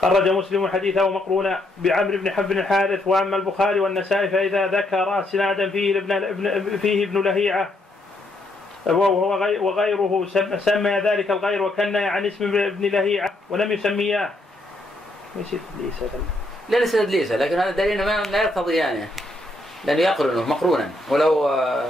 خرج مسلم حديثه مقرونا بعمرو بن حب الحارث وأما البخاري والنسائي فإذا ذكر إسنادا فيه ابن فيه ابن لهيعة وهو غي- وغيره سم- سمى ذلك الغير وكنى عن اسم ابن لهيعة ولم يسمياه. ليس هذا. لا ليس تدليسا لكن هذا دليل ما لا يقتضي يعني لأنه يقرنه مقرونا ولو آه،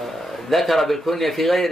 ذكر بالكنية في غير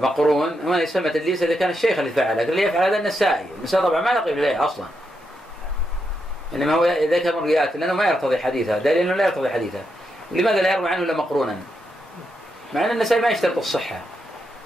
مقرون. هنا يسمى تدليسا إذا كان الشيخ اللي فعل. لكن اللي يفعل هذا النسائي. النسائي طبعا ما نقف إليه أصلا. إنما هو كان مريات لأنه ما يرتضي حديثه دليل أنه لا يرتضي حديثه لماذا لا يروي عنه إلا مقرونا؟ مع أن النسائي ما يشترط الصحة.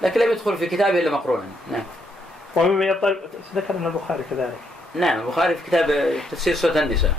لكن لم يدخل في كتابه إلا مقرونا. نعم. ومما يطلب ذكرنا البخاري كذلك. نعم البخاري في كتاب تفسير سورة النساء.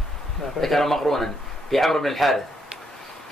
ذكر مقرونا. بعمرو بن الحارث.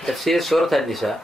تفسير سورة النساء.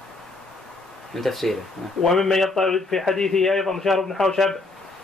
من تفسيره. وممن يطلب في حديثه أيضا شهر بن حوشب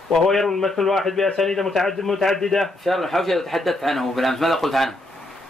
وهو يروي المثل الواحد بأسانيد متعدد متعددة. شهر بن حوشب تحدثت عنه بالأمس. ماذا قلت عنه؟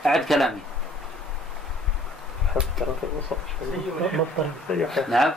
أعد كلامي. نعم.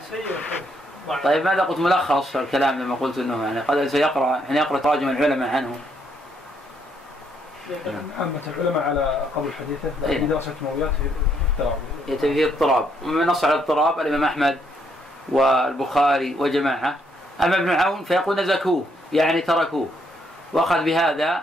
طيب ماذا قلت؟ ملخص الكلام لما قلت إنه يعني قد سيقرأ حين يقرأ تراجم العلماء عنه. عامة العلماء على قبول حديثه أي. لكن دراسة مويات في اضطراب يتم فيه اضطراب ومن نص على الاضطراب؟ الإمام أحمد. والبخاري وجماعة. أما ابن عون فيقول نزكوه يعني تركوه. وأخذ بهذا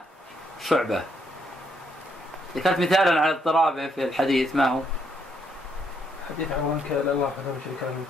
شعبة. ذكرت مثالا على اضطرابه في الحديث ما هو؟ حديث عوان كان الله فتاه شريك له من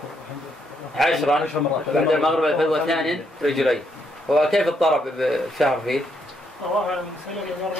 عشرا عشر مرات. بعد المغرب الفجر ثاني رجلين. هو كيف اضطرب بشهر فيه؟ رواه عن سلمة مرة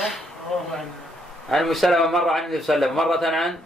رواه عن عن مسلمة مرة عن النبي صلى الله عليه وسلم مرة عن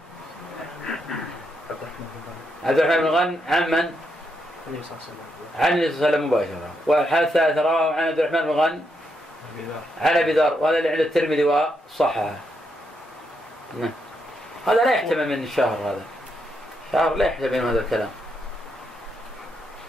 عبد الرحمن بن غن عن من؟ النبي صلى الله عليه وسلم. عن النبي صلى الله عليه وسلم مباشرة. والحالة الثالثة رواه عن عبد الرحمن بن غن عن أبي ذر وهذا اللي عند الترمذي وصححه. نعم. هذا لا يحتمل من الشهر هذا. شهر لا يحتمل منه هذا الكلام.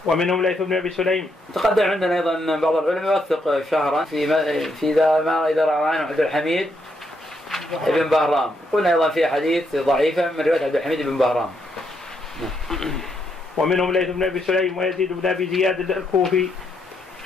ومنهم ليث بن أبي سليم. تقدم عندنا أيضا أن بعض العلماء يوثق شهرا في ما في إذا ما إذا روى عنه عبد الحميد ابن بهرام. قلنا أيضا في حديث ضعيفة من رواية عبد الحميد بن بهرام. ومنهم ليث بن أبي سليم ويزيد بن أبي زياد الكوفي.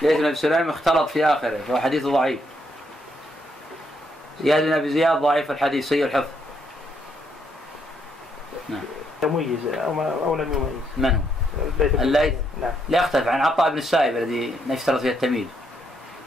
ليث بن أبي سليم اختلط في آخره فهو حديث ضعيف. زياد بن أبي زياد ضعيف الحديث سيء الحفظ. تميز أو ما أو لم يميز. من هو؟ الليث؟ نعم. لا يختلف عن عطاء بن السائب الذي نشترط فيه التمييز.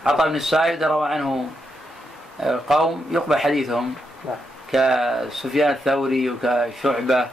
عطاء بن السائب روى عنه آه، قوم يقبل حديثهم نعم. كسفيان الثوري وكشعبة.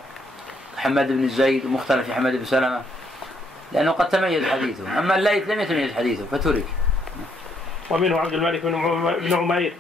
حماد بن زيد ومختلف في حماد بن سلمة لأنه قد تميز حديثه. أما الليث لم يتميز حديثه فترك. ومنه عبد الملك بن عم- بن عمير.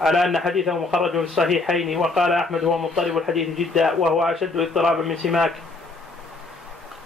على أن حديثه مخرج في الصحيحين وقال أحمد هو مضطرب الحديث جدا وهو أشد اضطرابا من سماك.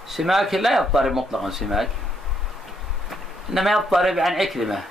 سماك لا يضطرب مطلقا سماك. إنما يضطرب عن عكرمة.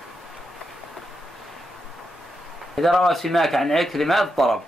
إذا روى سماك عن عكرمة اضطرب.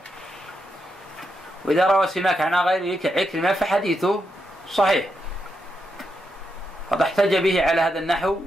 وإذا روى سماك عن غير عكرمة فحديثه صحيح. قد احتج به على هذا النحو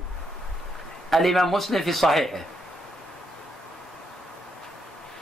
الإمام مسلم في صحيحه.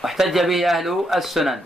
واحتج به أهل السنن.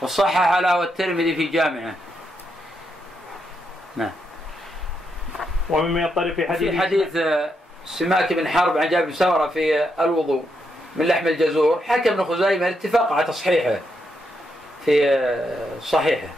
وصحح له الترمذي في جامعه. ومما يضطرب في حديث في حديث سماك بن حرب عن جابر بن سمره في الوضوء من لحم الجزور حكم ابن خزيمة الاتفاق على تصحيحه. في صحيحة.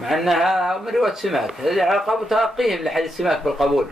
مع أنها من رواية سماك. هذه قبول تلقيهم لحديث سماك بالقبول.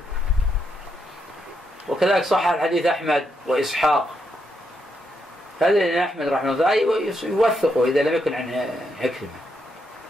وكذلك صح الحديث أحمد وإسحاق. هذا لأن أحمد رحمه الله يوثقه إذا لم يكن عن عكرمه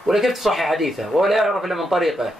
ولا كيف تصحح حديثه؟ وهو لا يعرف إلا من طريقه.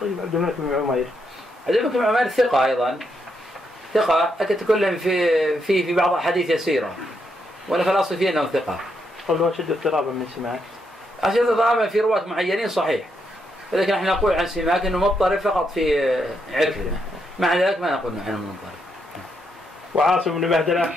طيب عبد الملك بن عمير. عبد بن عمر ثقة أيضا. ثقة لكن تكلم في في في بعض الأحاديث يسيرة ولا في الأصل فيه أنه ثقة. قوله أشد اضطرابا من سماك. أشد طبعا في رواة معينين صحيح ولكن إحنا نقول عن سماك أنه مضطرب فقط في عكرمة مع ذلك ما نقول عنه مضطرب وعاصم بن بهدلة؟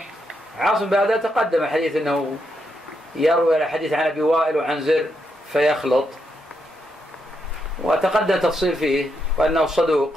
عاصم بهذا تقدم حديث أنه يروي الحديث عن أبي وائل وعن زر فيخلط وتقدم تفصيل فيه وأنه صدوق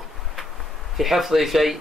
في حفظه شيء.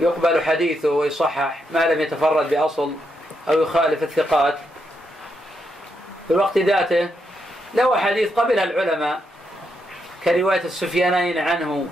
يقبل حديثه ويصحح ما لم يتفرد بأصل أو يخالف الثقات. في الوقت ذاته له حديث قبلها العلماء كرواية السفيانين عنه.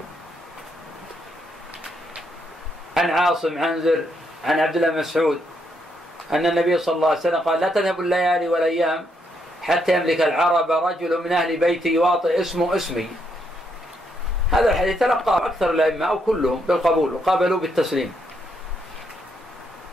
عن عاصم عن زر عن عبد الله مسعود أن النبي صلى الله عليه وسلم قال لا تذهب الليالي والأيام حتى يملك العرب رجل من أهل بيتي يواطئ اسمه اسمي. هذا الحديث تلقاه أكثر الأئمة أو كلهم بالقبول وقابلوا بالتسليم.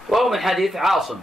وهو من حديث عاصم.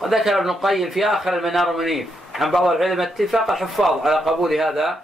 وذكر ابن القيم في آخر المنار المنيف عن بعض العلماء اتفاق الحفاظ على قبول هذا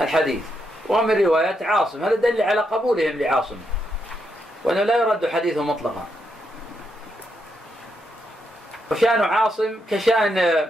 الحديث. ومن رواية عاصم. هذا دل على قبولهم لعاصم. وأنه لا يرد حديثه مطلقا. وشأن عاصم كشأن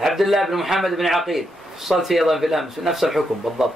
عبد الله بن محمد بن عقيل. فصلت أيضا في الأمس. نفس الحكم بالضبط.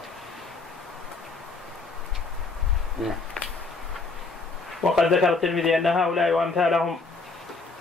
وقد ذكر الترمذي أن هؤلاء وأمثالهم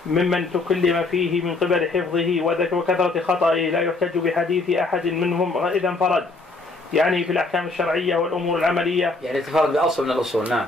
ممن تكلم فيه من قبل حفظه وذكر وكثرة خطئه لا يحتج بحديث أحد منهم إذا انفرد. يعني في الأحكام الشرعية والأمور العملية. يعني تفرد بأصل من الأصول نعم.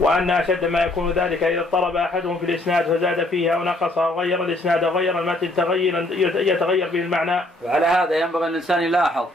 وأن أشد ما يكون ذلك إذا اضطرب أحدهم في الإسناد فزاد فيه أو نقص أو غير الإسناد أو غير المتن تغيرا يتغير به المعنى. وعلى هذا ينبغي الإنسان يلاحظ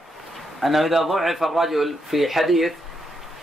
أنه إذا ضعف الرجل في حديث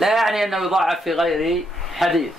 لا يعني أنه يضاعف في غير حديث.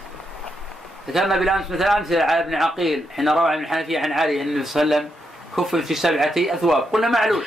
ذكرنا بالأمس مثل أمثلة على ابن عقيل حين روى عن الحنفية عن علي أن النبي صلى الله عليه وسلم كف في سبعة أثواب. قلنا معلول.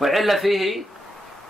وعل فيه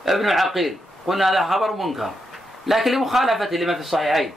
ابن عقيل. قلنا هذا خبر منكر. لكن لمخالفة لما في الصحيحين.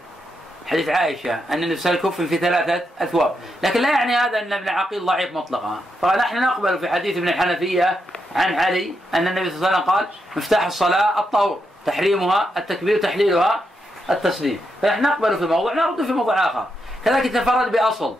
حديث عائشة أن النبي صلى الله عليه وسلم في ثلاثة أثواب. لكن لا يعني هذا أن ابن عقيل ضعيف مطلقا. فنحن نقبل في حديث ابن الحنفية عن علي أن النبي صلى الله عليه وسلم قال مفتاح الصلاة الطهور تحريمها التكبير تحليلها التسليم. فنحن نقبل في موضوع نرد في موضوع آخر. كذلك تفرد بأصل.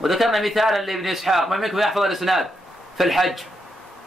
وذكرنا مثالا لابن إسحاق من منكم يحفظ الإسناد في الحج.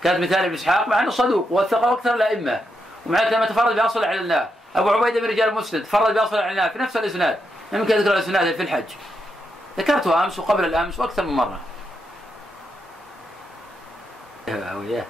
كانت مثال ابن إسحاق مع أنه صدوق وثقه أكثر الأئمة. ومع لما تفرد بأصل علناه أبو عبيدة بن رجال مسند تفرد بأصل علناه في نفس الإسناد. يمكن أذكر الإسناد في الحج. ذكرته أمس وقبل الأمس وأكثر من مرة. وياه.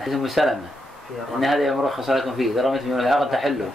حديث أم سلمة. إن هذا يوم رخص لكم فيه. إذا رميتم يوم العقد تحلوا.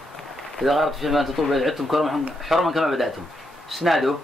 إذا غرقتم في ان تطوب عدتم كرما حرما كما بدأتم. اسناده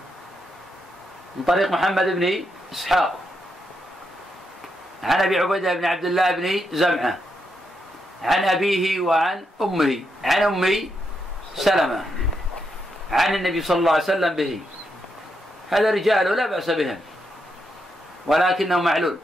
من طريق محمد بن إسحاق. عن أبي عبيدة بن عبد الله بن زمعة. عن أبيه وعن أمه. عن امي سلمة. عن النبي صلى الله عليه وسلم به. هذا رجال لا بأس بهم. ولكنه معلول.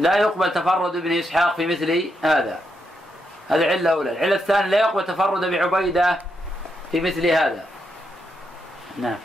لا يقبل تفرد ابن إسحاق في مثل هذا. هذه علة أولى. العلة الثانية لا يقبل تفرد بعبيدة في مثل هذا. نعم.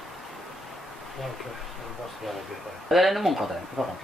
هذا لأنه منقطع. فقط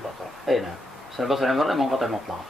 أي نعم. حسن البصري عن منقطع مطلقا.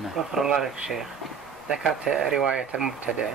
نعم. غفر الله لك شيخ. ذكرت رواية المبتدع.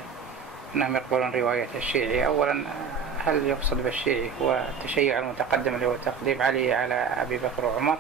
أنهم يقبلون رواية الشيعي. أولا هل يقصد بالشيعي هو التشيع المتقدم اللي هو تقديم علي على أبي بكر وعمر؟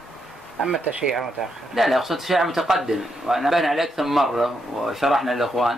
أما التشيع المتأخر. لا لا أقصد التشيع المتقدم وأنا بنى عليه أكثر من مرة وشرحنا للإخوان.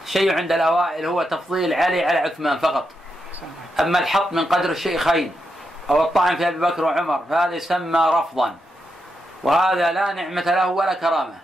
التشيع عند الأوائل هو تفضيل علي على عثمان فقط. أما الحط من قدر الشيخين أو الطعن في أبي بكر وعمر فهذا يسمى رفضا. وهذا لا نعمة له ولا كرامة.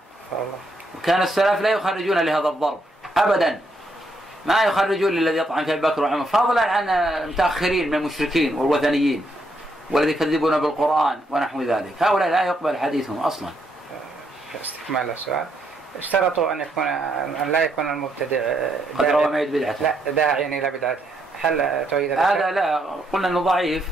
وكان السلف لا يخرجون لهذا الضرب أبدا. ما يخرجون للذي يطعن في أبي بكر وعمر فضلا عن المتأخرين من المشركين والوثنيين. والذي يكذبون بالقرآن ونحو ذلك. هؤلاء لا يقبل حديثهم أصلا. استكمال السؤال. اشترطوا أن يكون أن لا يكون المبتدع قد روى ما بدعته. لا داعيا إلى بدعته. هل تؤيد هذا لا. قلنا أنه ضعيف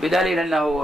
بدليل أنه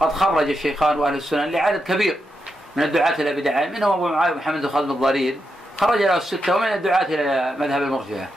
قد خرج الشيخان وأهل السنن لعدد كبير من الدعاة إلى بدعة. منهم أبو معاوية محمد بن خالد الضرير خرج له الستة ومن الدعاة إلى مذهب المرجئة.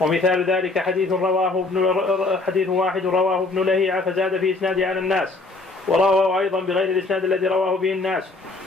ومثال ذلك حديث رواه ابن حديث واحد رواه ابن لهيعة فزاد في إسناده على الناس. ورواه أيضا بغير الإسناد الذي رواه به الناس.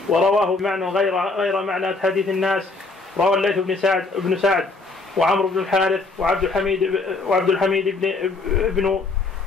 ورواه بمعنى غير غير معنى حديث الناس. روى الليث بن سعد بن سعد وعمرو بن الحارث وعبد الحميد وعبد الحميد بن ابن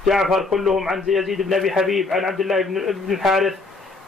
جعفر كلهم عن يزيد بن أبي حبيب عن عبد الله بن ابن الحارث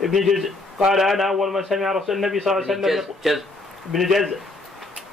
بن جزء قال أنا أول من سمع رسول النبي صلى الله عليه وسلم جزء ابن جزء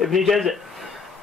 ابن جزء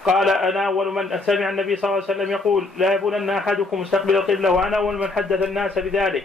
قال أنا أول من سمع النبي صلى الله عليه وسلم يقول لا يبولن أحدكم مستقبل القبله وأنا أول من حدث الناس بذلك.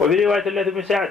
وفي رواية الليث بن سعد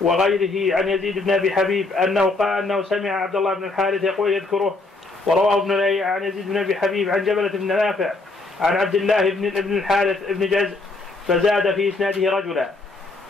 وغيره عن يزيد بن أبي حبيب أنه قال أنه سمع عبد الله بن الحارث يقول يذكره ورواه ابن لهيعة عن يزيد بن أبي حبيب عن جبلة بن نافع عن عبد الله بن ابن الحارث بن جز فزاد في إسناده رجلا.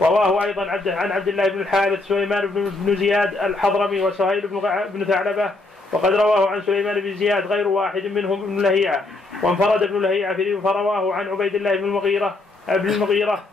رواه عبد عن عبد الله بن الحارث سليمان بن زياد الحضرمي وسهيل بن ثعلبة وقد رواه عن سليمان بن زياد غير واحد منهم ابن لهيعة وانفرد ابن لهيعة فرواه عن عبيد الله بن المغيرة ابن المغيرة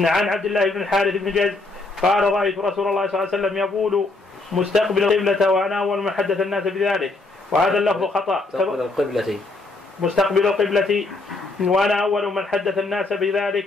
عن عبد الله بن الحارث بن جز قال رأيت رسول الله صلى الله عليه وسلم يقول مستقبل القبلة وأنا أول من حدث الناس بذلك. وهذا اللفظ خطأ. تقبل القبلة. مستقبل القبلة وأنا أول من حدث الناس بذلك.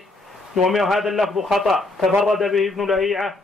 وهذا اللفظ خطأ. تفرد به ابن لهيعة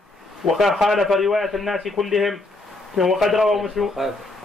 وخالف رواية الناس كلهم. وقد روى مسلم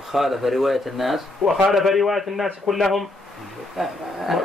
خالف- رواية الناس. وخالف رواية الناس كلهم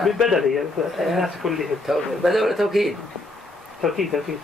بالبدل الناس كلهم. بدأ ولا توكيد؟ توكيد توكيد.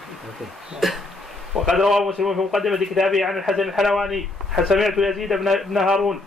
وقد روى مسلم في مقدمة كتابه عن الحسن الحلواني. سمعت يزيد بن بن هارون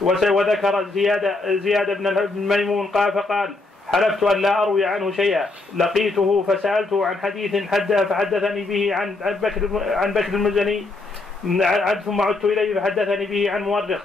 وذكر زياد زياد بن ميمون قال فقال حلفت أن لا أروي عنه شيئا. لقيته فسألته عن حديث حد فحدثني به عن بكر عن بكر المزني. ثم عدت إليه فحدثني به عن مؤرخ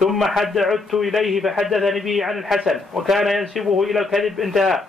ثم حد عدت إليه فحدثني به عن الحسن وكان ينسبه إلى الكذب انتهى.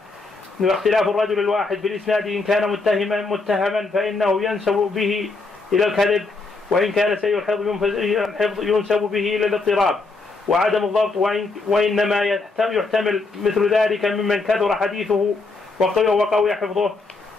واختلاف الرجل الواحد في الإسناد إن كان متهما متهما فإنه ينسب به إلى الكذب وإن كان سيء الحفظ ينسب به إلى الاضطراب. وعدم الضبط وإن وإنما يحت- يحتمل مثل ذلك ممن كثر حديثه وقوي حفظه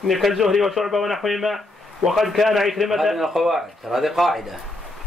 كالزهري وشعبة ونحوهما. وقد كان هذه من عكرمة القواعد هذه قاعدة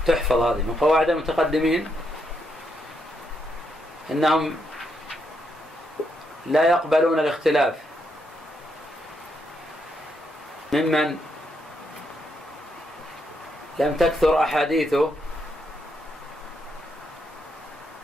تحفظ هذه من قواعد المتقدمين. إنهم لا يقبلون الاختلاف. ممن لم تكثر أحاديثه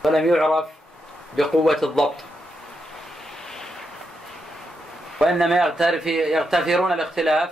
ولم يعرف بقوة الضبط. يغترف يغتفرون الاختلاف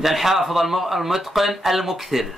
للحافظ الم- المتقن المكثر.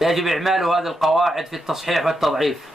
يجب إعمال هذه القواعد في التصحيح والتضعيف.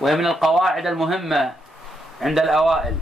وهي من القواعد المهمة عند الأوائل.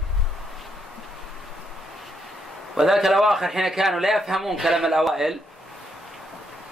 وذاك الأواخر حين كانوا لا يفهمون كلام الأوائل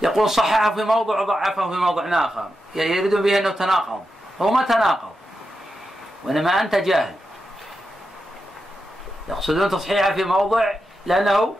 يقول صححه في موضع وضعفه في موضع آخر. يريدون به أنه تناقض. هو ما تناقض وإنما أنت جاهل. يقصدون تصحيحه في موضع لأنه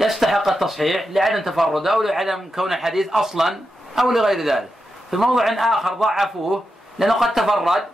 يستحق التصحيح لعدم تفرده أو لعدم كون الحديث أصلا أو لغير ذلك. في موضع آخر ضعفوه لأنه قد تفرد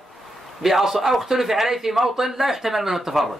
بأصل أو اختلف عليه في موطن لا يحتمل منه التفرد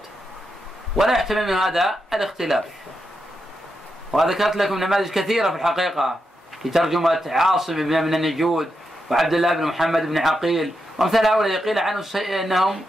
ولا يحتمل من هذا الاختلاف. وذكرت لكم نماذج كثيرة في الحقيقة في ترجمة عاصم بن من النجود وعبد الله بن محمد بن عقيل. وامثال هؤلاء قيل عنه إنهم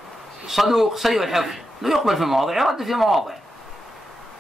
صدوق سيء الحفظ. انه يقبل في مواضع يرد في مواضع.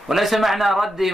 وليس معنى رده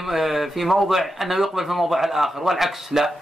في موضع أنه يقبل في الموضع الآخر والعكس لا.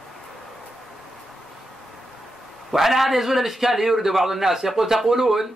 وعلى هذا يزول الإشكال اللي يورده بعض الناس يقول تقولون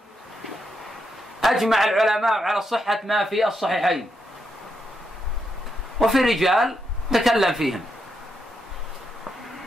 أجمع العلماء على صحة ما في الصحيحين. وفي رجال تكلم فيهم.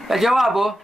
فجوابه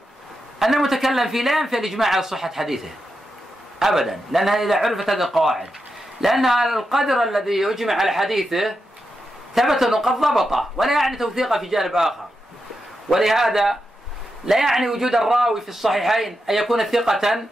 أن المتكلم فيه لا ينفي الإجماع على صحة حديثه. أبدا لأنها إذا عرفت هذه القواعد. لأن القدر الذي يجمع على حديثه ثبت أنه قد ضبطه ولا يعني توثيقه في جانب آخر. ولهذا لا يعني وجود الراوي في الصحيحين أن يكون ثقة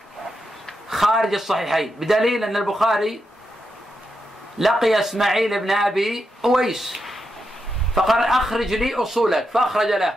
خارج الصحيحين بدليل أن البخاري لقي إسماعيل بن أبي أويس فقال أخرج لي أصولك. فأخرج له.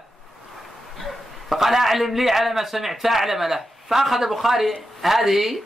فقال أعلم لي على ما سمعت. فأعلم له. فأخذ البخاري هذه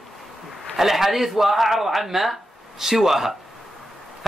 الأحاديث وأعرض عما سواها.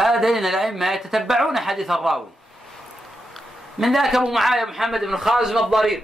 هذا دليل الأئمة يتتبعون حديث الراوي. من ذاك أبو معاوية محمد بن خازم الضرير.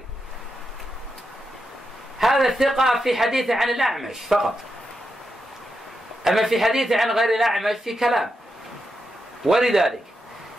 هذا الثقة في حديثه عن الأعمش فقط. أما في حديثه عن غير الأعمش في كلام. ولذلك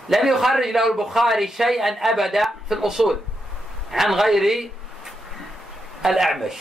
لم يخرج له البخاري شيئا أبدا في الأصول عن غير الأعمش.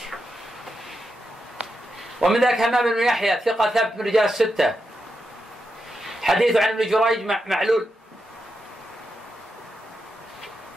ومن ذاك همام بن يحيى ثقة ثبت من رجال الستة. حديثه عن ابن جريج مع- معلول.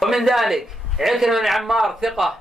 ومن ذلك عكرمة بن عمار ثقة.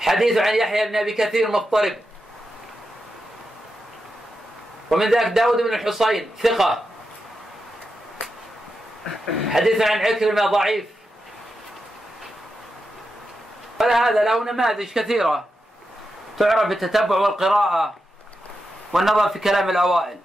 حديثه عن يحيى بن أبي كثير مضطرب. ومن ذلك داود بن الحصين ثقة. حديث عن عكرمة ضعيف. فهذا له نماذج كثيرة تعرف بالتتبع والقراءة والنظر في كلام الأوائل.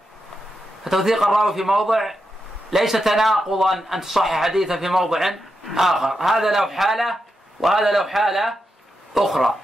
فتوثيق الراوي في موضع ليس تناقضا أن تصحح حديثا في موضع آخر. هذا له حالة وهذا له حالة أخرى.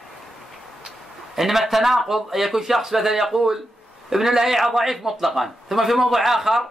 إنما التناقض أن يكون شخص مثلا يقول ابن لهيعة ضعيف مطلقا ثم في موضع آخر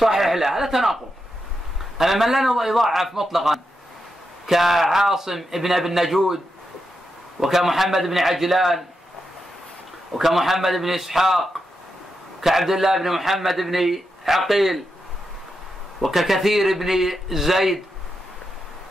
صحيح له هذا تناقض. أما من لا يضعف مطلقا كعاصم ابن أبي النجود وكمحمد بن عجلان وكمحمد بن إسحاق كعبد الله بن محمد بن عقيل وككثير بن زيد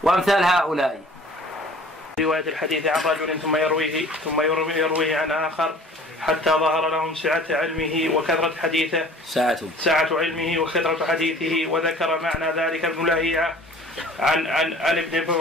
وأمثال هؤلاء. رواية الحديث عن رجل ثم يرويه ثم يرويه, عن آخر حتى ظهر لهم سعة علمه وكثرة حديثه. ساعة سعة علمه وكثرة حديثه وذكر معنى ذلك ابن لهيعة عن عن عن ابن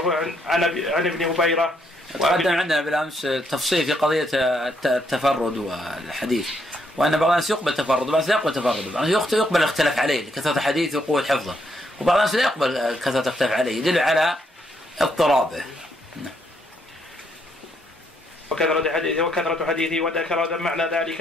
عن عن, ابن هبيرة تقدم عندنا بالأمس تفصيل في قضية التفرد والحديث. وأن بعض الناس يقبل تفرد وبعض الناس لا يقبل تفرد وبعض الناس يقبل الاختلاف عليه لكثره حديثه وقوة حفظه. وبعض الناس لا يقبل كثرة الاختلاف عليه يدل على اضطرابه. وكثرة حديثه وكثرة حديثه وذكر معنى ذلك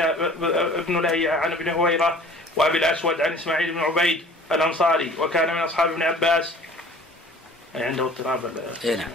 ابن لهيعة عن ابن هويرة وأبي الأسود عن إسماعيل بن عبيد الأنصاري وكان من أصحاب ابن عباس. عنده اضطراب. اي نعم.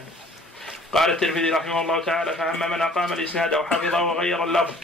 قال الترمذي رحمه الله تعالى فأما من أقام الإسناد وحفظه وغير اللفظ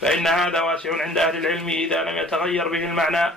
فإن هذا واسع عند أهل العلم إذا لم يتغير به المعنى.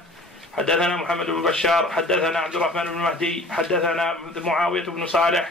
حدثنا محمد بن بشار حدثنا عبد الرحمن بن مهدي حدثنا معاوية بن صالح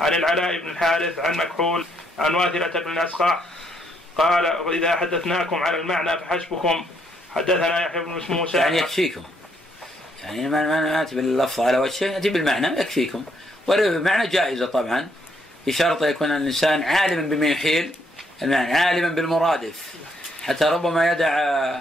عن العلاء بن الحارث عن مكحول عن واثلة بن الأسقع قال إذا حدثناكم على المعنى فحسبكم. حدثنا يحيى بن موسى يعني يكفيكم. يعني ما ما ناتي باللفظ على وجهه ياتي بالمعنى يكفيكم. والمعنى جائزة طبعا. بشرط يكون الإنسان عالما بما يحيل المعنى عالما بالمرادف. حتى ربما يدع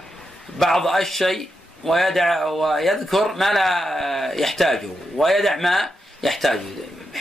بعض الشيء ويدع ويذكر ما لا يحتاجه ويدع ما يحتاجه.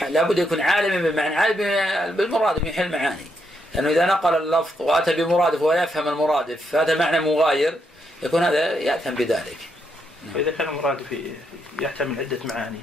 لابد يكون عالما بالمعنى عالم بالمرادف يحل معاني. لأنه إذا نقل اللفظ وأتى بمرادف ويفهم المرادف فهذا معنى مغاير يكون هذا ياثم بذلك. فإذا كان المرادف يحتمل عدة معاني.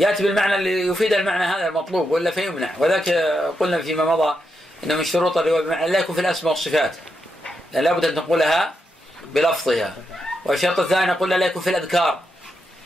ياتي بالمعنى اللي يفيد المعنى هذا المطلوب ولا فيمنع. وذاك قلنا فيما مضى ان من شروط الرواية بمعنى لا يكون في الأسماء والصفات. لأن لابد أن تقولها بلفظها. والشرط الثاني قلنا لا يكون في الأذكار.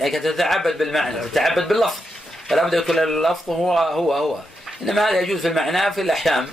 لكن تتعبد بالمعنى تتعبد باللفظ. فلا بد يكون اللفظ هو هو هو. إنما هذا يجوز في المعنى في الأحكام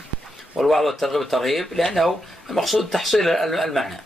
والوعظ والترغيب والترهيب لأنه المقصود تحصيل المعنى.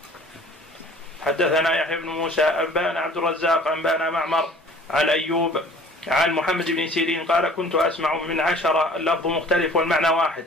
حدثنا يحيى بن موسى أنبانا عبد الرزاق أنبانا معمر عن أيوب عن محمد بن سيرين قال كنت أسمع من عشرة اللفظ مختلف والمعنى واحد.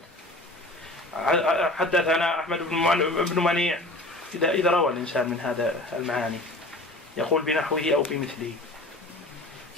حدثنا أحمد بن منيع. إذا إذا روى الإنسان من هذا المعاني يقول بنحوه أو بمثله.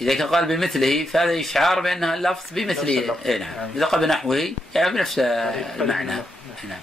إذا كان قال بمثله فهذا إشعار بأن اللفظ بمثله. إيه نعم. إذا قال بنحوه يعني بنفس المعنى. نعم.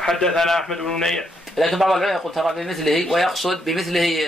حدثنا أحمد بن منيع. لكن بعض العلماء يقول ترى بمثله ويقصد بمثله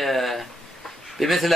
بمثل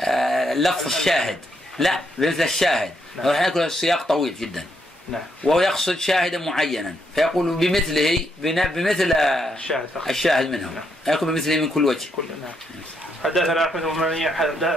اللفظ الشاهد. لا بمثل الشاهد. نعم. يكون السياق طويل جدا. نعم. وهو يقصد شاهدا معينا. فيقول بمثله بمثل الشاهد, الشاهد منه نعم. يكون بمثله من كل وجه. كل نعم. حدثنا أحمد بن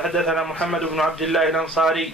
حدثنا محمد بن عبد الله الأنصاري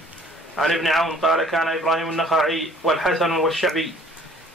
عن ابن عون قال كان إبراهيم النخعي والحسن والشعبي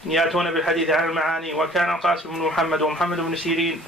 يأتون بالحديث عن المعاني وكان القاسم بن محمد ومحمد بن سيرين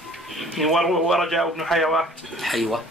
ورجاء بن حيوة. حيوة.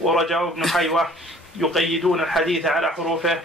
ورجاء بن حيوة يقيدون الحديث على حروفه.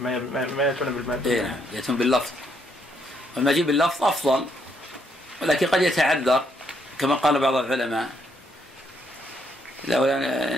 ما ما يأتون بالمعنى اي نعم يأتون باللفظ. والمجيء باللفظ أفضل ولكن قد يتعذر كما قال بعض العلماء. لو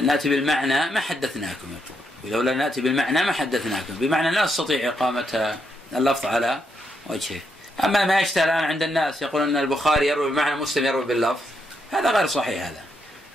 نأتي بالمعنى ما حدثناكم يقول ولولا نأتي بالمعنى ما حدثناكم. بمعنى لا نستطيع إقامة اللفظ على وجهه. أما ما يشتهر الآن عند الناس يقول إن البخاري يروي بمعنى مسلم يروي باللفظ هذا غير صحيح هذا.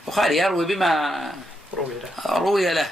البخاري يروي بما روي له. روي له.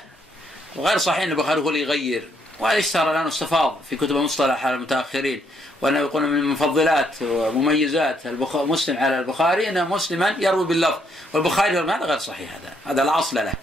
وغير صحيح أن البخاري هو اللي يغير. وهذا اشتهر الآن؟ استفاض في كتب المصطلح على المتأخرين. وأنه يقول من مفضلات ومميزات مسلم على البخاري ان مسلما يروي باللفظ. والبخاري هذا غير صحيح هذا. هذا لا أصل له.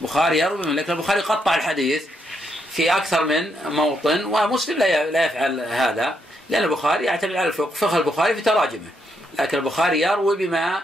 البخاري يروي لكن البخاري قطع الحديث في أكثر من موطن ومسلم لا لا يفعل هذا. لأن البخاري يعتمد على الفقه. فقه البخاري في تراجمه. لكن البخاري يروي بما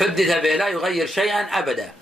حدث به لا يغير شيئا أبدا.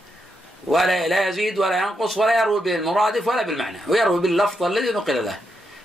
ولا لا يزيد ولا ينقص ولا يروي بالمرادف ولا بالمعنى ويروي باللفظ الذي نقل له.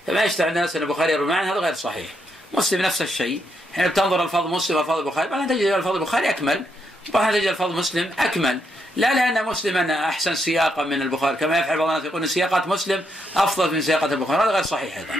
فما يشتع الناس أن البخاري يروي المعنى هذا غير صحيح. مسلم نفس الشيء. حين بتنظر الفاظ مسلم والفاظ البخاري بعدين تجد الفاظ البخاري أكمل. وبعدين تجد الفاظ مسلم أكمل. لا لأن مسلما أحسن سياقا من البخاري كما يفعل بعض الناس يقول أن سياقات مسلم أفضل من سياقات البخاري هذا غير صحيح أيضا.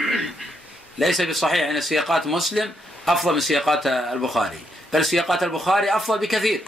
ليس بصحيح أن سياقات مسلم أفضل من سياقات البخاري. بل سياقات البخاري أفضل بكثير.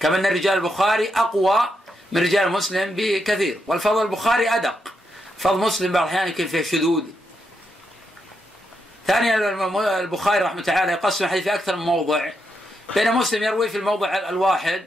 كما أن رجال البخاري أقوى من رجال مسلم بكثير. والفضل البخاري أدق. فضل مسلم بعض الأحيان يمكن فيه شذوذ. ثانيا البخاري رحمه تعالى يقسم الحديث في أكثر من موضع. بين مسلم يروي في الموضع الواحد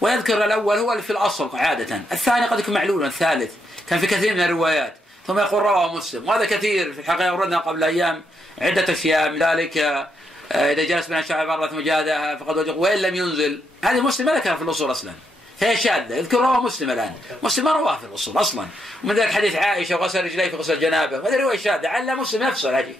ويذكر الأول هو اللي في الأصل عادة. الثاني قد يكون معلولا الثالث. كان في كثير من الروايات. ثم يقول رواه مسلم. وهذا كثير في الحقيقة وردنا قبل أيام. عدة أشياء من ذلك آه، إذا جلس بين الشعب مرة ثم جادها فقد وجد وإن لم ينزل. هذه مسلم ما ذكرها في الأصول أصلا. فهي شاذة. يذكر رواه مسلم الآن. مسلم ما رواه في الأصول أصلا. ومن ذلك حديث عائشة وغسل رجليه في غسل جنابه وهذه رواية شاذة. على مسلم نفسه العجيب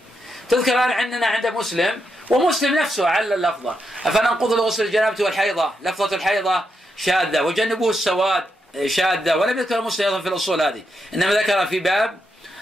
تذكر الآن عندنا عند مسلم ومسلم نفسه علل اللفظة أفننقض لغسل الجنابة والحيضة؟ لفظة الحيضة شاذة. وجنبوه السواد شاذة. ولم يذكر مسلم أيضا في الأصول هذه. إنما ذكر في باب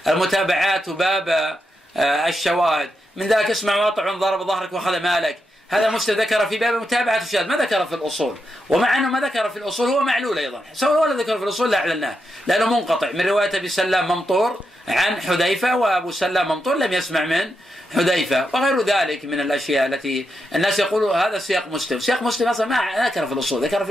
المتابعات وباب آه، الشواهد. من ذلك اسمع واطع ضرب ظهرك واخذ مالك. هذا مسلم ذكر في باب متابعة الشاهد ما ذكر في الأصول. ومع أنه ما ذكر في الأصول هو معلول أيضا. سواء ولا ذكر في الأصول لا أعلناه. لأنه منقطع. من رواية أبي سلام ممطور عن حذيفة وأبو سلام ممطور لم يسمع من حذيفة. وغير ذلك من الأشياء التي الناس يقولوا هذا سياق مسلم. سياق مسلم أصلا ما ذكر في الأصول ذكر في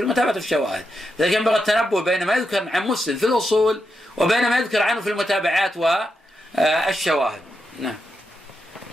المتابعة الشواهد. لكن ينبغي التنبه بين ما يذكر عن مسلم في الأصول وبين ما يذكر عنه في المتابعات والشواهد. نعم.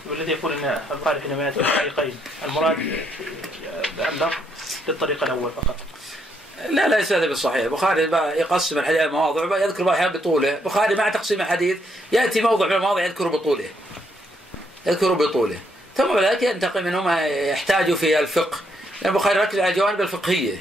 والذي يقول إن البخاري حينما يأتي بالطريقين المراد اللفظ للطريق الأول فقط. لا ليس هذا بالصحيح البخاري يقسم الحديث مواضع يذكر بعض الاحيان بطوله. البخاري مع تقسيم الحديث يأتي موضع من المواضع يذكر بطوله. يذكر بطوله. ثم بعد ذلك ينتقل منه ما يحتاج في الفقه. لأن البخاري يركز على الجوانب الفقهية.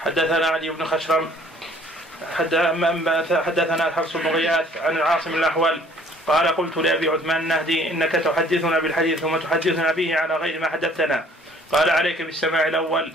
حدثنا علي بن خشرم حدثنا حفص بن غياث عن العاصم الأحول قال قلت لأبي عثمان النهدي إنك تحدثنا بالحديث ثم تحدثنا به على غير ما حدثتنا. قال عليك بالسماع الأول.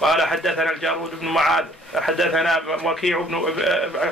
قال حدثنا الجارود بن معاذ حدثنا وكيع بن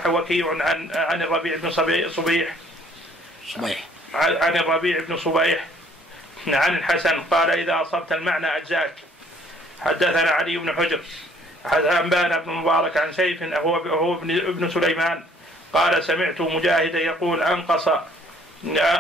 وكيع عن عن الربيع بن صبيح. صبيح. عن الربيع بن صبيح. عن الحسن قال إذا أصبت المعنى أجزاك. حدثنا علي بن حجر أنبانا بن مبارك عن سيف هو هو ابن سليمان. قال سمعت مجاهدا يقول أنقص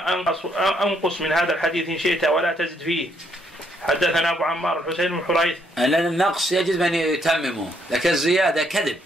أنقص أنقص من هذا الحديث إن شئت ولا تزد فيه. حدثنا أبو عمار الحسين بن حريث. لأن النقص يجب أن يتممه لكن الزيادة كذب.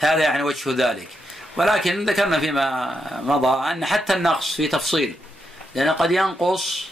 هذا يعني وجه ذلك. ولكن ذكرنا فيما مضى أن حتى النقص في تفصيل لأن قد ينقص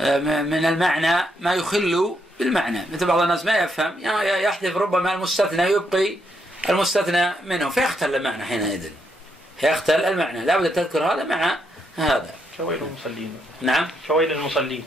آه، من المعنى ما يخل بالمعنى. مثل بعض الناس ما يفهم يحذف ربما المستثنى يبقي المستثنى منه فيختل المعنى حينئذ. فيختل المعنى. لا بد تذكر هذا مع هذا. شويل المصلين. نعم. شويل المصلين.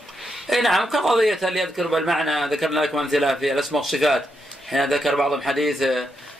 إي نعم. كقضية اللي يذكر بالمعنى ذكرنا لكم أمثلة في الأسماء والصفات. حين ذكر بعضهم حديث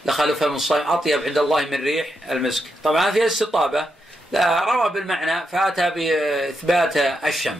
لخلف فم الصائم أطيب عند الله من ريح المسك. طبعا في استطابة روى بالمعنى فأتى بإثبات الشم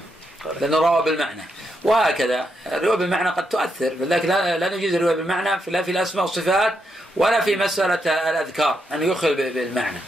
لأنه روى بالمعنى. وهكذا. الرواية بالمعنى قد تؤثر لذلك لا, لا نجيز الرواية بالمعنى لا في الأسماء والصفات ولا في مسألة الأذكار أن يخل بالمعنى.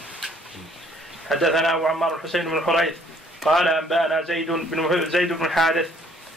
حدثنا أبو عمار الحسين بن حريث قال أنبأنا زيد بن زيد بن حارث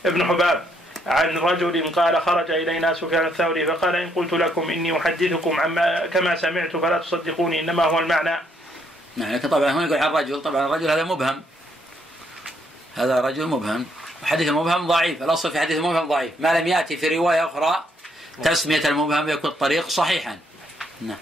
ابن حباب عن رجل قال خرج إلينا سفيان الثوري فقال إن قلت لكم إني أحدثكم عما كما سمعت فلا تصدقوني إنما هو المعنى. نعم طبعا هنا يقول عن رجل طبعا الرجل هذا مبهم. هذا رجل مبهم. وحديث المبهم ضعيف الأصل في حديث المبهم ضعيف. ما لم يأتي في رواية أخرى تسمية المبهم يكون الطريق صحيحا. نعم.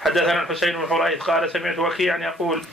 حدثنا الحسين بن حريث قال سمعت وكيعا يقول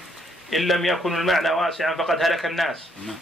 إن لم يكن المعنى واسعا فقد هلك الناس. نعم.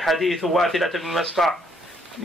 حديث واثلة بن الأسقع.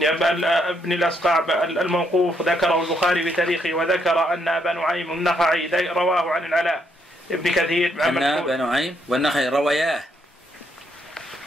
ابن الأسقع الموقوف ذكره البخاري بتاريخه وذكر أن أبا نعيم النخعي رواه عن العلاء ابن كثير أن أبا نعيم والنخعي رواياه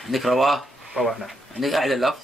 عندك رواه رواه نعم. عندك أعلى اللفظ؟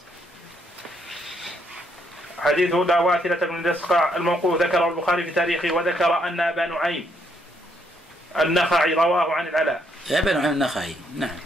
حديث لا واثلة بن الأسقع الموقوف. ذكره البخاري في تاريخه وذكر أن أبا نعيم النخعي رواه عن العلاء. أبا نعيم النخعي نعم.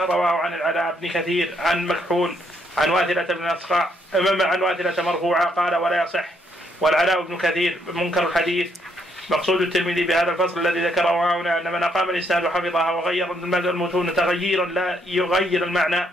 رواه عن العلاء بن كثير عن مكحول عن واثلة بن أسقع عن واثلة مرفوعة قال ولا يصح. والعلاء بن كثير منكر الحديث مقصود الترمذي بهذا الفصل الذي ذكره هنا أن من أقام الإسناد وحفظها وغير المتون تغييرا لا يغير المعنى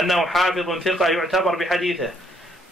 أنه حافظ ثقة يعتبر بحديثه.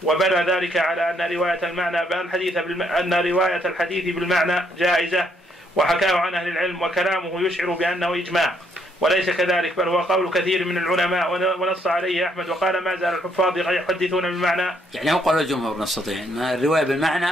وبنى ذلك على أن رواية المعنى الحديث بالم... أن رواية الحديث بالمعنى جائزة وحكاه عن أهل العلم وكلامه يشعر بأنه إجماع. وليس كذلك بل هو قول كثير من العلماء ونص عليه أحمد وقال ما زال الحفاظ يحدثون بالمعنى. يعني هو قول الجمهور نستطيع ان الرواية بالمعنى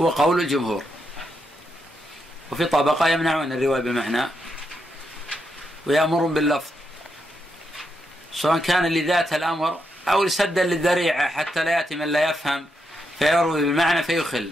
هو قول الجمهور. وفي طبقة يمنعون الرواية بالمعنى ويأمرون باللفظ سواء كان لذات الأمر أو سدا للذريعة حتى لا يأتي من لا يفهم فيروي بالمعنى فيخل.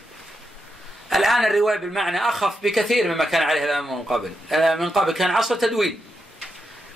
الآن الرواية بالمعنى أخف بكثير مما كان عليه الأمر من قبل. من قبل كان عصر تدوين.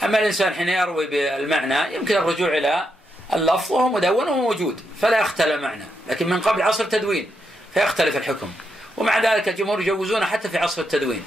أما الإنسان حين يروي بالمعنى يمكن الرجوع إلى اللفظ وهو مدون وهو موجود فلا يختل المعنى لكن من قبل عصر تدوين فيختلف الحكم. ومع ذلك الجمهور يجوزونه حتى في عصر التدوين.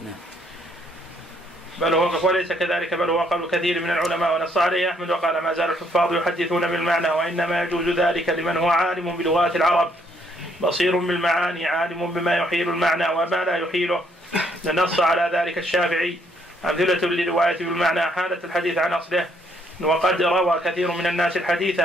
نعم. بل هو وليس كذلك بل هو قول كثير من العلماء ونص عليه أحمد وقال ما زال الحفاظ يحدثون بالمعنى وإنما يجوز ذلك لمن هو عالم بلغات العرب. بصير بالمعاني عالم بما يحيل المعنى وما لا يحيله. نص على ذلك الشافعي. أمثلة للرواية بالمعنى حالة الحديث عن أصله. وقد روى كثير من الناس الحديث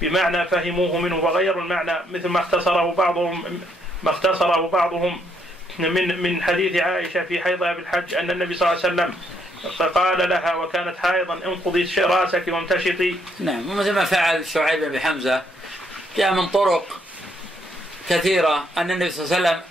بمعنى فهموه منه وغيروا المعنى مثل ما اختصره بعضهم ما اختصره بعضهم من من حديث عائشة في حيضها بالحج أن النبي صلى الله عليه وسلم قال لها وكانت حائضا انقضي رأسك وامتشطي نعم ومثل ما فعل شعيب بن حمزة جاء من طرق كثيرة أن النبي صلى الله عليه وسلم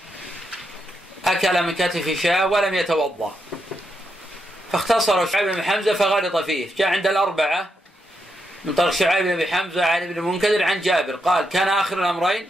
أكل من كتف شاة ولم يتوضأ. فاختصر شعيب بن حمزة فغلط فيه. جاء عند الأربعة من طريق شعيب بن حمزة عن ابن منكدر عن جابر. قال كان آخر الأمرين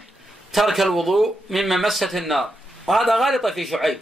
ترك الوضوء مما مست النار. وهذا غلط في شعيب.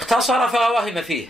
اختصر فوهم فيه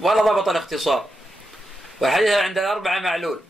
ولا ضبط الاختصار. والحديث عند الأربعة معلول.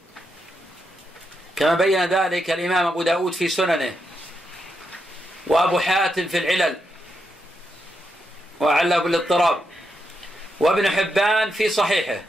كما بين ذلك الإمام أبو داود في سننه وأبو حاتم في العلل وعله بالاضطراب وابن حبان في صحيحه.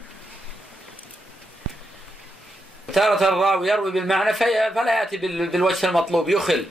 تارة الراوي يروي بالمعنى فلا يأتي بالوجه المطلوب يخل.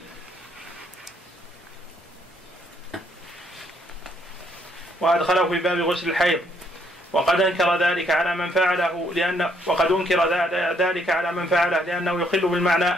وأدخله في باب غسل الحيض. وقد أنكر ذلك على من فعله لأن وقد أنكر ذلك على من فعله لأنه يخل بالمعنى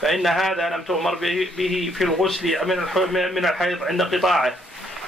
فإن هذا لم تؤمر به في الغسل من من الحيض عند قطاعه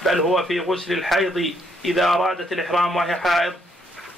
بل هو في غسل الحيض إذا أرادت الإحرام وهي حائض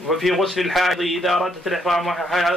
وفي غسل الحائض إذا أرادت الإحرام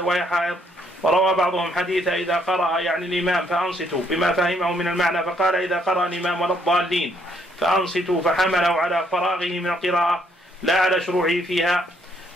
وهي حائض. وروى بعضهم حديث إذا قرأ يعني الإمام فأنصتوا بما فهمه من المعنى فقال إذا قرأ الإمام ولا الضالين. فأنصتوا فحملوا على فراغه من القراءة لا على شروعه فيها.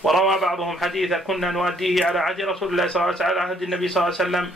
وروى بعضهم حديثا كنا نؤديه على عهد رسول الله صلى الله عليه وسلم على عهد النبي صلى الله عليه وسلم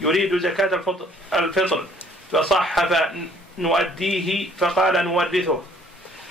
يريد زكاة الفطر, الفطر. فصحف نؤديه فقال نورثه.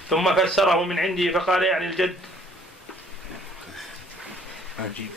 ثم فسره من عندي فقال يعني الجد. عجيب.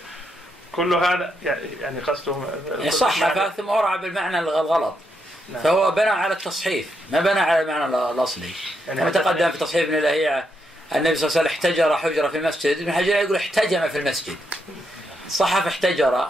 كل هذا يعني قصده صحف ثم ورع بالمعنى الغلط. نعم. فهو بنى على التصحيف ما بنى على المعنى الأصلي. كما تقدم في تصحيف ابن الهيعه النبي صلى الله عليه وسلم احتجر حجرة في المسجد. ابن حجر يقول احتجم في المسجد. صحف احتجر.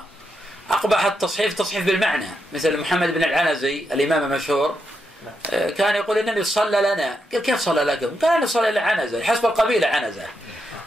أقبح التصحيف تصحيف بالمعنى مثل محمد بن العنزي الإمام المشهور. نعم. كان يقول النبي صلى لنا. قال كيف صلى لكم؟ قال أنا صلى إلى عنزه حسب القبيلة عنزة.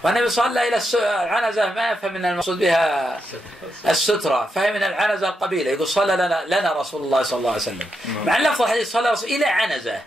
والنبي صلى إلى العنزة ما يفهم من المقصود بها السترة فهم من العنزة القبيله يقول صلى لنا لنا رسول الله صلى الله عليه وسلم. مع لفظ الحديث صلى رسول إلى عنزة.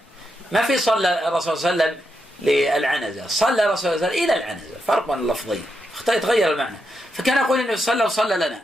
ما في صلى الرسول صلى الله عليه وسلم للعنزة. صلى الرسول صلى الله عليه وسلم إلى العنزة. فرق بين اللفظين. يتغير المعنى. فكان يقول إنه صلى وصلى لنا.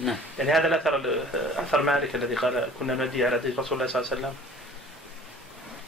نعم. يعني هذا الاثر اثر مالك الذي قال كنا نودي على رسول الله صلى الله عليه وسلم؟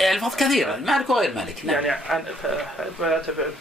الفاظ كثيرة. مالك وغير مالك نعم. يعني عن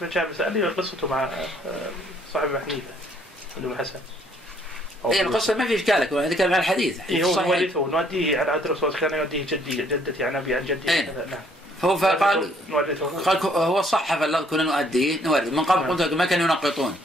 فجاء لي قصته مع صاحب حنيفة بن الحسن. اي القصة ما في اشكال نتكلم عن الحديث. اي هو نورثه نوديه على عهد الرسول كان يوديه جدي جدتي عن أبي عن جدي. نعم. فهو فقال قال هو صحف كنا نؤديه نورث من قبل قلت ما كانوا ينقطون.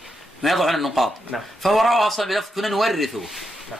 ما يضعون النقاط. نعم. فهو روى أصلا بلفظ كنا نورثه. نعم.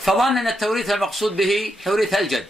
فظن أن التوريث المقصود به توريث الجد.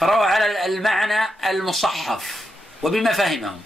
فروى على المعنى المصحف وبما فهمه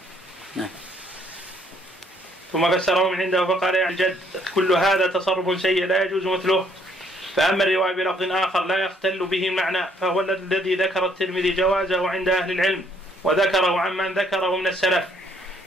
نعم. ثم فسره من عنده فقال يا الجد كل هذا تصرف سيء لا يجوز مثله. فأما الرواية بلفظ آخر لا يختل به المعنى فهو الذي ذكر الترمذي جوازه عند أهل العلم وذكره عمن ذكره من السلف.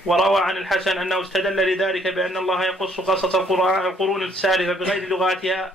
وروى عن الحسن أنه استدل لذلك بأن الله يقص قصص القرون السالفة بغير لغاتها.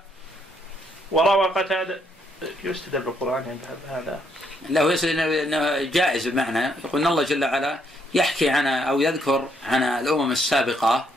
وروى قتادة يستدل بالقرآن عند هذا. لا هو يقصد انه جائز بمعنى يقول إن الله جل وعلا يحكي عن أو يذكر عن الأمم السابقة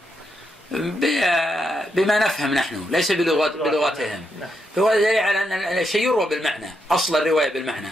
بما نفهم نحن ليس بلغة بلغتهم. فهو دليل على أن الشيء يروى بالمعنى أصل الرواية بالمعنى.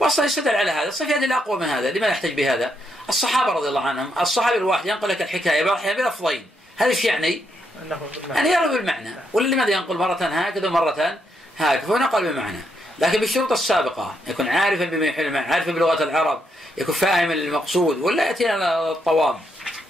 واصلا يستدل على هذا. صار في ادله اقوى من هذا. لما نحتاج بهذا؟ الصحابة رضي الله عنهم الصحابي الواحد ينقل لك الحكاية بعض الاحيان بلفظين. هذا إيش يعني؟ أنه يعني يروي بالمعنى. ولا لماذا ينقل مرة هكذا ومرة هكذا؟ فهو نقل بالمعنى. لكن بالشروط السابقة يكون عارفا بما يحل عارفا بلغة العرب يكون فاهم المقصود ولا يأتينا الطوام.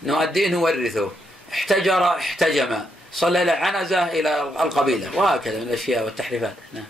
أنه الدين ورثه احتجر احتجم. صلى إلى عنزة إلى القبيلة. وهكذا من الأشياء والتحريفات. نعم.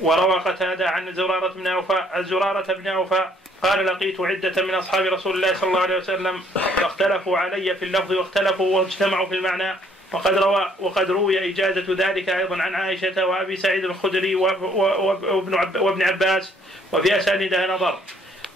وروى قتادة عن زرارة بن أوفاء زرارة بن أوفاء قال لقيت عدة من أصحاب رسول الله صلى الله عليه وسلم فاختلفوا علي في اللفظ واختلفوا واجتمعوا في المعنى وقد روى وقد روي إجازة ذلك أيضا عن عائشة وأبي سعيد الخدري وابن وابن عباس وفي أسانيدها نظر.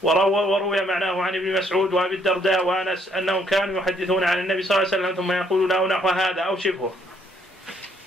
وروى وروي معناه عن ابن مسعود وأبي الدرداء وأنس أنهم كانوا يحدثون عن النبي صلى الله عليه وسلم ثم يقولون أو نحو هذا أو شبهه.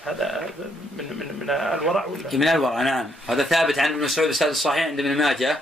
هذا من من من الورع ولا؟ من الورع نعم. هذا ثابت عن ابن مسعود السادس الصحيح عند ابن ماجه.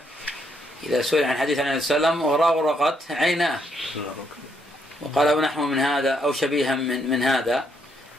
إذا سئل عن حديث عن النبي صلى الله عليه وسلم وراغرقت عيناه. وقال ونحو من هذا أو شبيها من, من هذا.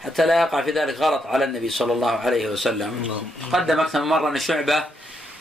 حتى لا يقع في ذلك غلط على النبي صلى الله عليه وسلم. قدم أكثر من مرة أن شعبة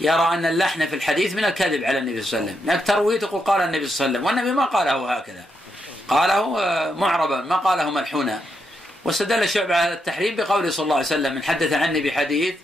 يرى أن اللحن في الحديث من الكذب على النبي صلى الله عليه وسلم. انك تروي تقول قال النبي صلى الله عليه وسلم. والنبي ما قاله هكذا. قاله آه، معربا. ما قاله ملحونا. واستدل شعبة على التحريم بقوله صلى الله عليه وسلم من حدث عني بحديث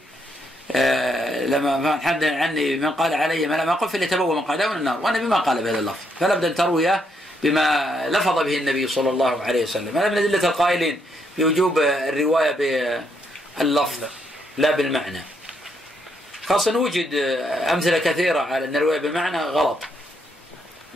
آه، لما من حدث عني من قال علي ما لم أقل فليتبوأ من قاله من النار. والنبي ما قال بهذا اللفظ. فلا بد أن ترويه بما لفظ به النبي صلى الله عليه وسلم. هذا من أدلة القائلين بوجوب الرواية باللفظ لا بالمعنى. خاصة وجد أمثلة كثيرة على أن الرواية بالمعنى غلط.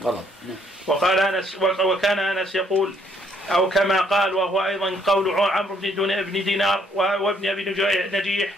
غلط. نعم. وقال أنس وكان أنس يقول أو كما قال وهو أيضا قول عمرو بن دون- بن دينار وابن نجي- نجيح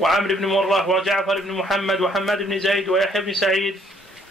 وعمرو بن مرة وجعفر بن محمد وحماد بن زيد ويحيى بن سعيد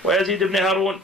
ويزيد بن هارون.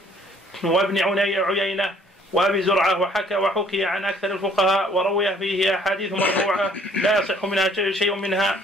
وابن عيينة وأبي زرعة وحكى وحكي عن أكثر الفقهاء وروي فيه أحاديث مرفوعة لا يصح منها شيء منها.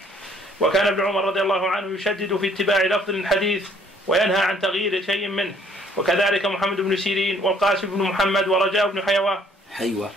وكان ابن عمر رضي الله عنه يشدد في اتباع لفظ الحديث وينهى عن تغيير شيء منه. وكذلك محمد بن سيرين والقاسم بن محمد ورجاء بن حيوة.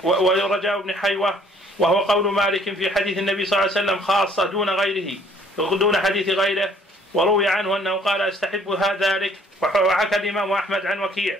و- ورجاء بن حيوة. وهو قول مالك في حديث النبي صلى الله عليه وسلم خاصة دون غيره دون حديث غيره. وروي عنه أنه قال أستحب هذا ذلك. وح- وحكى الإمام أحمد عن وكيع.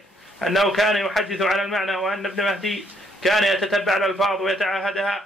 أنه كان يحدث عن المعنى وأن ابن مهدي كان يتتبع الألفاظ ويتعاهدها